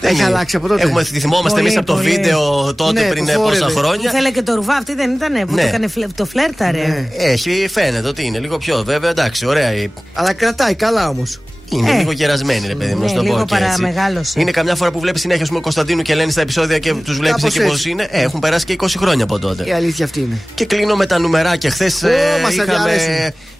δεν Έχει είναι- αλλάξει από τότε. Έχουμε, τη θυμόμαστε Πολύ, εμείς από το πολύ. βίντεο τότε Ναι, πριν που ε, πόσα φόρευε. χρόνια. Ήθελε και το ρουβά, αυτή δεν ήταν που Ναι. το έκανε φλε- το φλέρταρε. Ναι. Έχει, φαίνεται ότι είναι λίγο πιο. Βέβαια, εντάξει, ωραία. η- Αλλά κρατάει καλά όμως. Είναι Ε. λίγο γερασμένη, ρε παιδί μου, Ναι, να σου το λίγο πω και έτσι. παραμεγάλωσε. Είναι καμιά φορά που βλέπεις συνέχεια ας πούμε, Κωνσταντίνου και Ελένη στα επεισόδια και τους βλέπεις Κάπως εκεί πώς έτσι. είναι. Ε, έχουν περάσει και 20 χρόνια από τότε. Η αλήθεια αυτή είναι. Και κλείνω με τα νουμεράκια. Χθες μας είχαμε αρέσουν.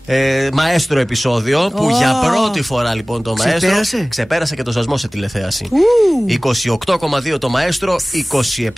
Ε, μαέστρο επεισόδιο που Ω. για πρώτη φορά λοιπόν το μαέστρο. Ξεπέρασε; Ξεπέρασε και το σασμό σε τηλεθέαση. 28,2 το μαέστρο,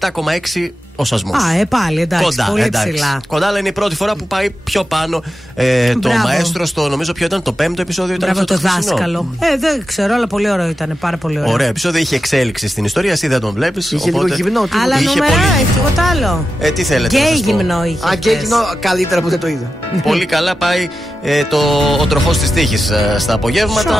27,6 ο σασμός. Α, ε, πάλι εντάξει. Κοντά, πολύ εντάξει. ψηλά. Κοντά, αλλά είναι η πρώτη φορά που πάει πιο πάνω ε, το Μπράβο. μαέστρο στο, νομίζω ποιο ήταν το πέμπτο επεισόδιο. Ήταν Μπράβο αυτό το χθεσινό; δάσκαλο. Ε, δεν ξέρω, αλλά πολύ ωραίο ήταν. Πάρα πολύ ωραίο. Ωραίο επεισόδιο, είχε εξέλιξη στην ιστορία, εσύ δεν τον βλέπεις. Είχε λίγο γυμνό, τι Αλλά είχε νούμερα, πολύ έχει τίποτα άλλο. Ε, τι θέλετε. να Γκέι σας πω; γυμνό είχε. Α, και χθες. εκείνο καλύτερα που δεν το είδα. Πολύ καλά πάει ε, το, ο τροχός της τύχης στα απογεύματα.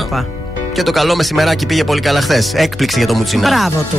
Σόπα. Και το καλό μεσημεράκι πήγε πολύ καλά χθες. Έκπληξη για το Μουτσινά. Μπράβο του.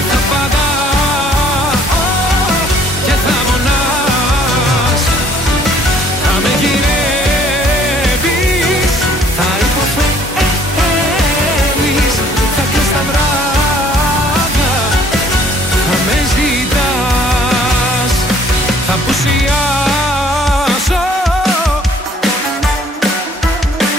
φωνάζεις Δεν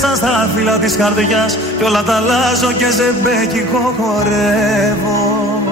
βοριάς μέσα στα φύλλα της καρδιάς Κι όλα τα αλλάζω και σε μπέκικο χορεύω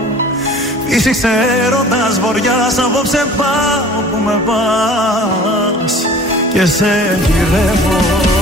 Φύσηξε έρωτας βοριάς απόψε πάω που με πας Και σε γυρεύω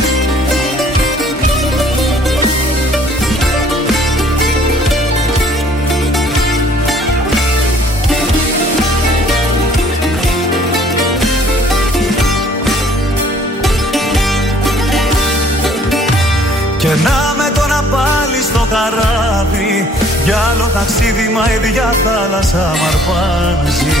ταξίδι μα η ίδια θάλασσα μ' αρπάζει.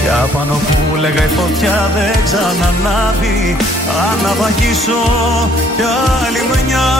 Και απάνω που λέγα η φωτιά δεν ξανανάβει. Αν να βαγίσω κι άλλη μενιά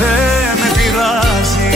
δεν με πειράζει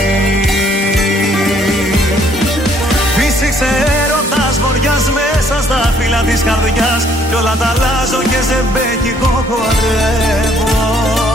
Φύσηξε έρωτας βοριάς μέσα μέσα στα φύλλα της καρδιάς. Κι όλα τα αλλάζω και σε μπέκικο χορεύω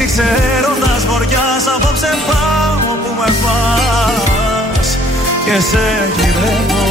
Είσαι έρωτας βοριάς Απόψε πάω που με πας. Και σε γυρεύω.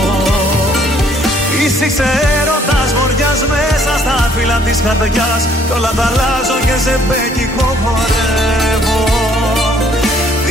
Είσαι έρωτας βοριάς Μέσα στα φύλλα της καρδιάς. Κι όλα τα αλλάζω και σε μπέκικο χορεύω.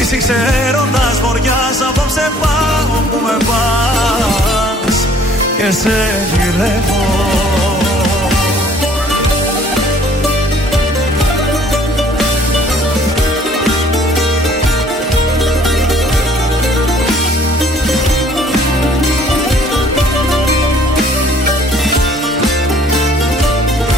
Είσαι έρωτας βοριάς Απόψε πάω που με πας. Και σε γυρεύω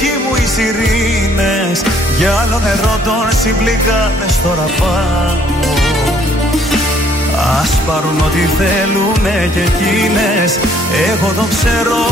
ψυχή μου οι σιρήνες Για άλλο νερό των συμπληγάδες τώρα πάω. Ας πάρουν ό,τι θέλουνε και εκείνες Εγώ το ξέρω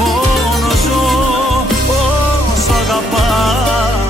μόνο ζω όσο αγαπάω.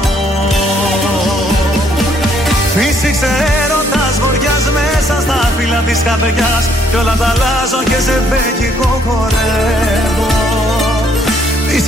Φύσηξε έρωτας βοριάς μέσα στα φύλλα της καρδιάς Κι όλα τα αλλάζω και σε μπέκικο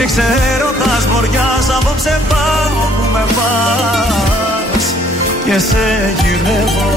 χορεύω Είσαι ξέρωτας βοριάς Απόψε πάω που με πας. Και σε γυρεύω.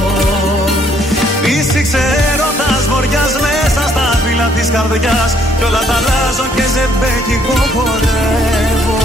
Είσαι ξέρωτας βοριάς Μέσα στα φύλλα της καρδιάς. Κι όλα τα αλλάζω και σε μπέκικο χορεύω.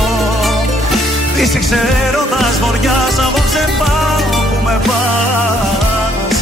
Είσαι ξέρωτας βοριάς Απόψε πάω που με πας.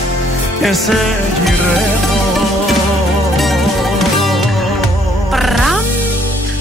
Και σε γυρεύω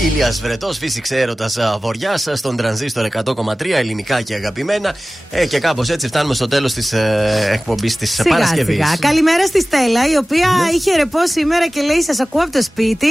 Ήλια Βρετός, φύσηξε έρωτας βοριάς στον τρανζίστορ 100,3 ελληνικά και αγαπημένα. Ε, και κάπως έτσι φτάνουμε στο τέλος της ε, εκπομπής της Παρασκευής. Καλημέρα στη Στέλλα, η οποία ναι. είχε ρεπό σήμερα και λέει: Σας ακούω από το σπίτι.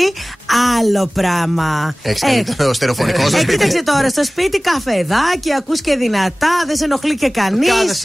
Άλλο πράγμα. Έχεις ε, το στερεοφωνικό σου. Ε, κοίταξε τώρα στο σπίτι καφεδάκι, ακούς και δυνατά, δεν σε ενοχλεί και κανείς.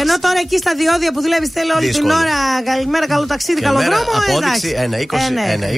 Ενώ τώρα εκεί στα διόδια που δουλεύεις θέλω όλη την ώρα. Καλημέρα, καλό ταξίδι, καλό δρόμο. Απόδειξη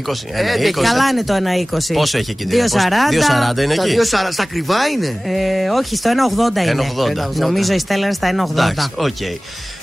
1,20. Καλά είναι το 1,20. Πόσο έχει εκεί 2,40. 2,40 είναι εκεί. Στα 2,40 στα ακριβά είναι. Ε, όχι, στο 1,80 είναι. 1,80. Νομίζω η Στέλλα είναι στα 1,80. Εντάξει, οκ.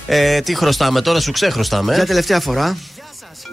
Ε, τι χρωστάμε τώρα, σου ξεχρωστάμε. Για τελευταία φορά.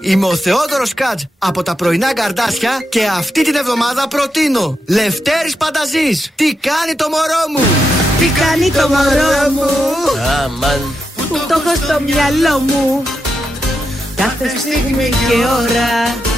Είμαι ο Θεόδωρος Κάτζ από τα πρωινά καρντάσια και αυτή την εβδομάδα προτείνω Λευτέρης Πανταζής Τι κάνει το μωρό μου; Τι κάνει το μωρό μου; Αμάν Που το έχω στο μυαλό μου Κάθε στιγμή και ώρα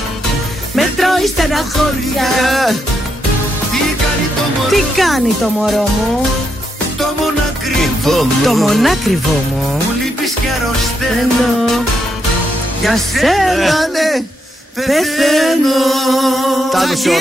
με τρώει στεναχώρια Τι κάνει το μωρό μου; Το μονάκριβό μου. Το μονάκριβό μου. Μου λείπεις και αρρωσταίνω. Για σένα ναι. Πεθαίνω. Τα έδωσε όλα.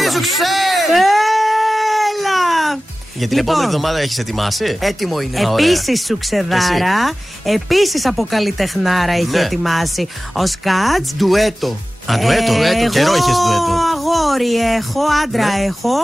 Έλα. Για την Λοιπόν. επόμενη εβδομάδα έχεις ετοιμάσει; Έτοιμο είναι. Επίσης σου ξεδάρα, επίσης από καλλιτεχνάρα είχε Ναι. ετοιμάσει ο Σκάτς. Ντουέτο Α, ντουέτο, ντουέτο. Καιρό είχες ντουέτο. αγόρι έχω, άντρα έχω.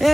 Ε,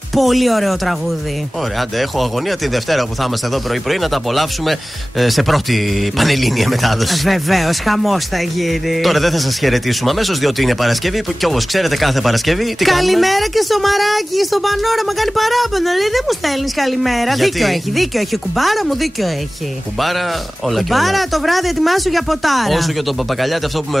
πολύ ωραίο τραγούδι. Ωραία, άντε, έχω αγωνία τη Δευτέρα που θα είμαστε εδώ πρωί-πρωί να τα απολαύσουμε ε, σε πρώτη πανελλήνια μετάδοση. Βεβαίως, χαμός θα γίνει. Τώρα δεν θα σας χαιρετήσουμε αμέσως διότι είναι Παρασκευή που- και όπως ξέρετε κάθε Παρασκευή. Τι κάνουμε; Καλημέρα και στο μαράκι, στο πανόραμα κάνει παράπονο. Λέει δεν μου στέλνεις καλημέρα. Γιατί; Δίκιο έχει, δίκιο έχει. Κουμπάρα μου, δίκιο έχει. Κουμπάρα, όλα και Κουμπάρα όλα. το βράδυ ετοιμάσου για ποτάρα. Όσο για τον Παπακαλιάτη, αυτό που με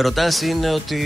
ρωτάς είναι ότι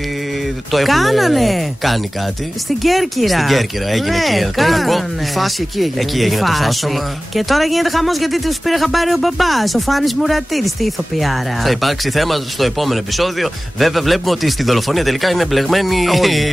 το έχουν Κάνανε. κάνει κάτι. Στην Κέρκυρα. Στην Κέρκυρα έγινε ναι, εκεί το κακό. κάνανε. Η φάση εκεί έγινε Εκεί Η έγινε το φάση. φάσομα. Και τώρα γίνεται χαμός γιατί τους πήρε χαμπάρι ο μπαμπάς, ο Φάνης Μουρατίδης, τι ηθοποιάρα. Θα υπάρξει θέμα στο επόμενο επεισόδιο. Βέβαια, βλέπουμε ότι στη δολοφονία τελικά είναι μπλεγμένοι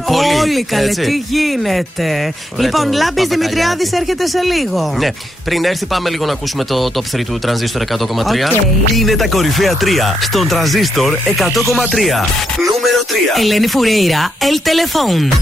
πολλοί. Όλοι καλέ, έτσι. τι γίνεται. Βρε λοιπόν, το Λάμπης Παπακαλιάτη. Δημητριάδης έρχεται σε λίγο. Ναι. Πριν έρθει, πάμε λίγο να ακούσουμε το top 3 του Transistor 100,3. Οκ. Είναι τα κορυφαία 3 στον Transistor 100,3. Νούμερο 3. Ελένη Φουρέιρα, El Telephone.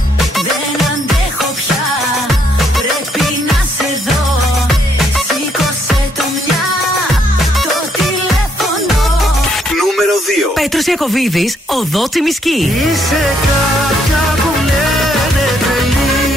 Νούμερο 2. Πέτρος Ιακοβίδης, Οδό Τσιμισκή. Είσαι κάποια που λένε τρελή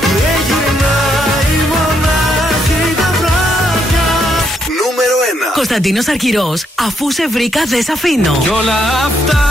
Και γυρνάει μονάχη τα βράδια Νούμερο 1. Κωνσταντίνος Αρκυρός, αφού σε βρήκα δεν σ' αφήνω. Κι όλα αυτά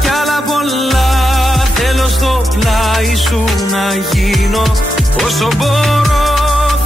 κι άλλα πολλά Θέλω στο πλάι σου σου να γίνω Όσο μπορώ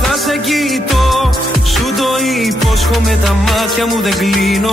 θα σε κοιτώ Σου το υπόσχομαι τα μάτια μου δεν κλείνω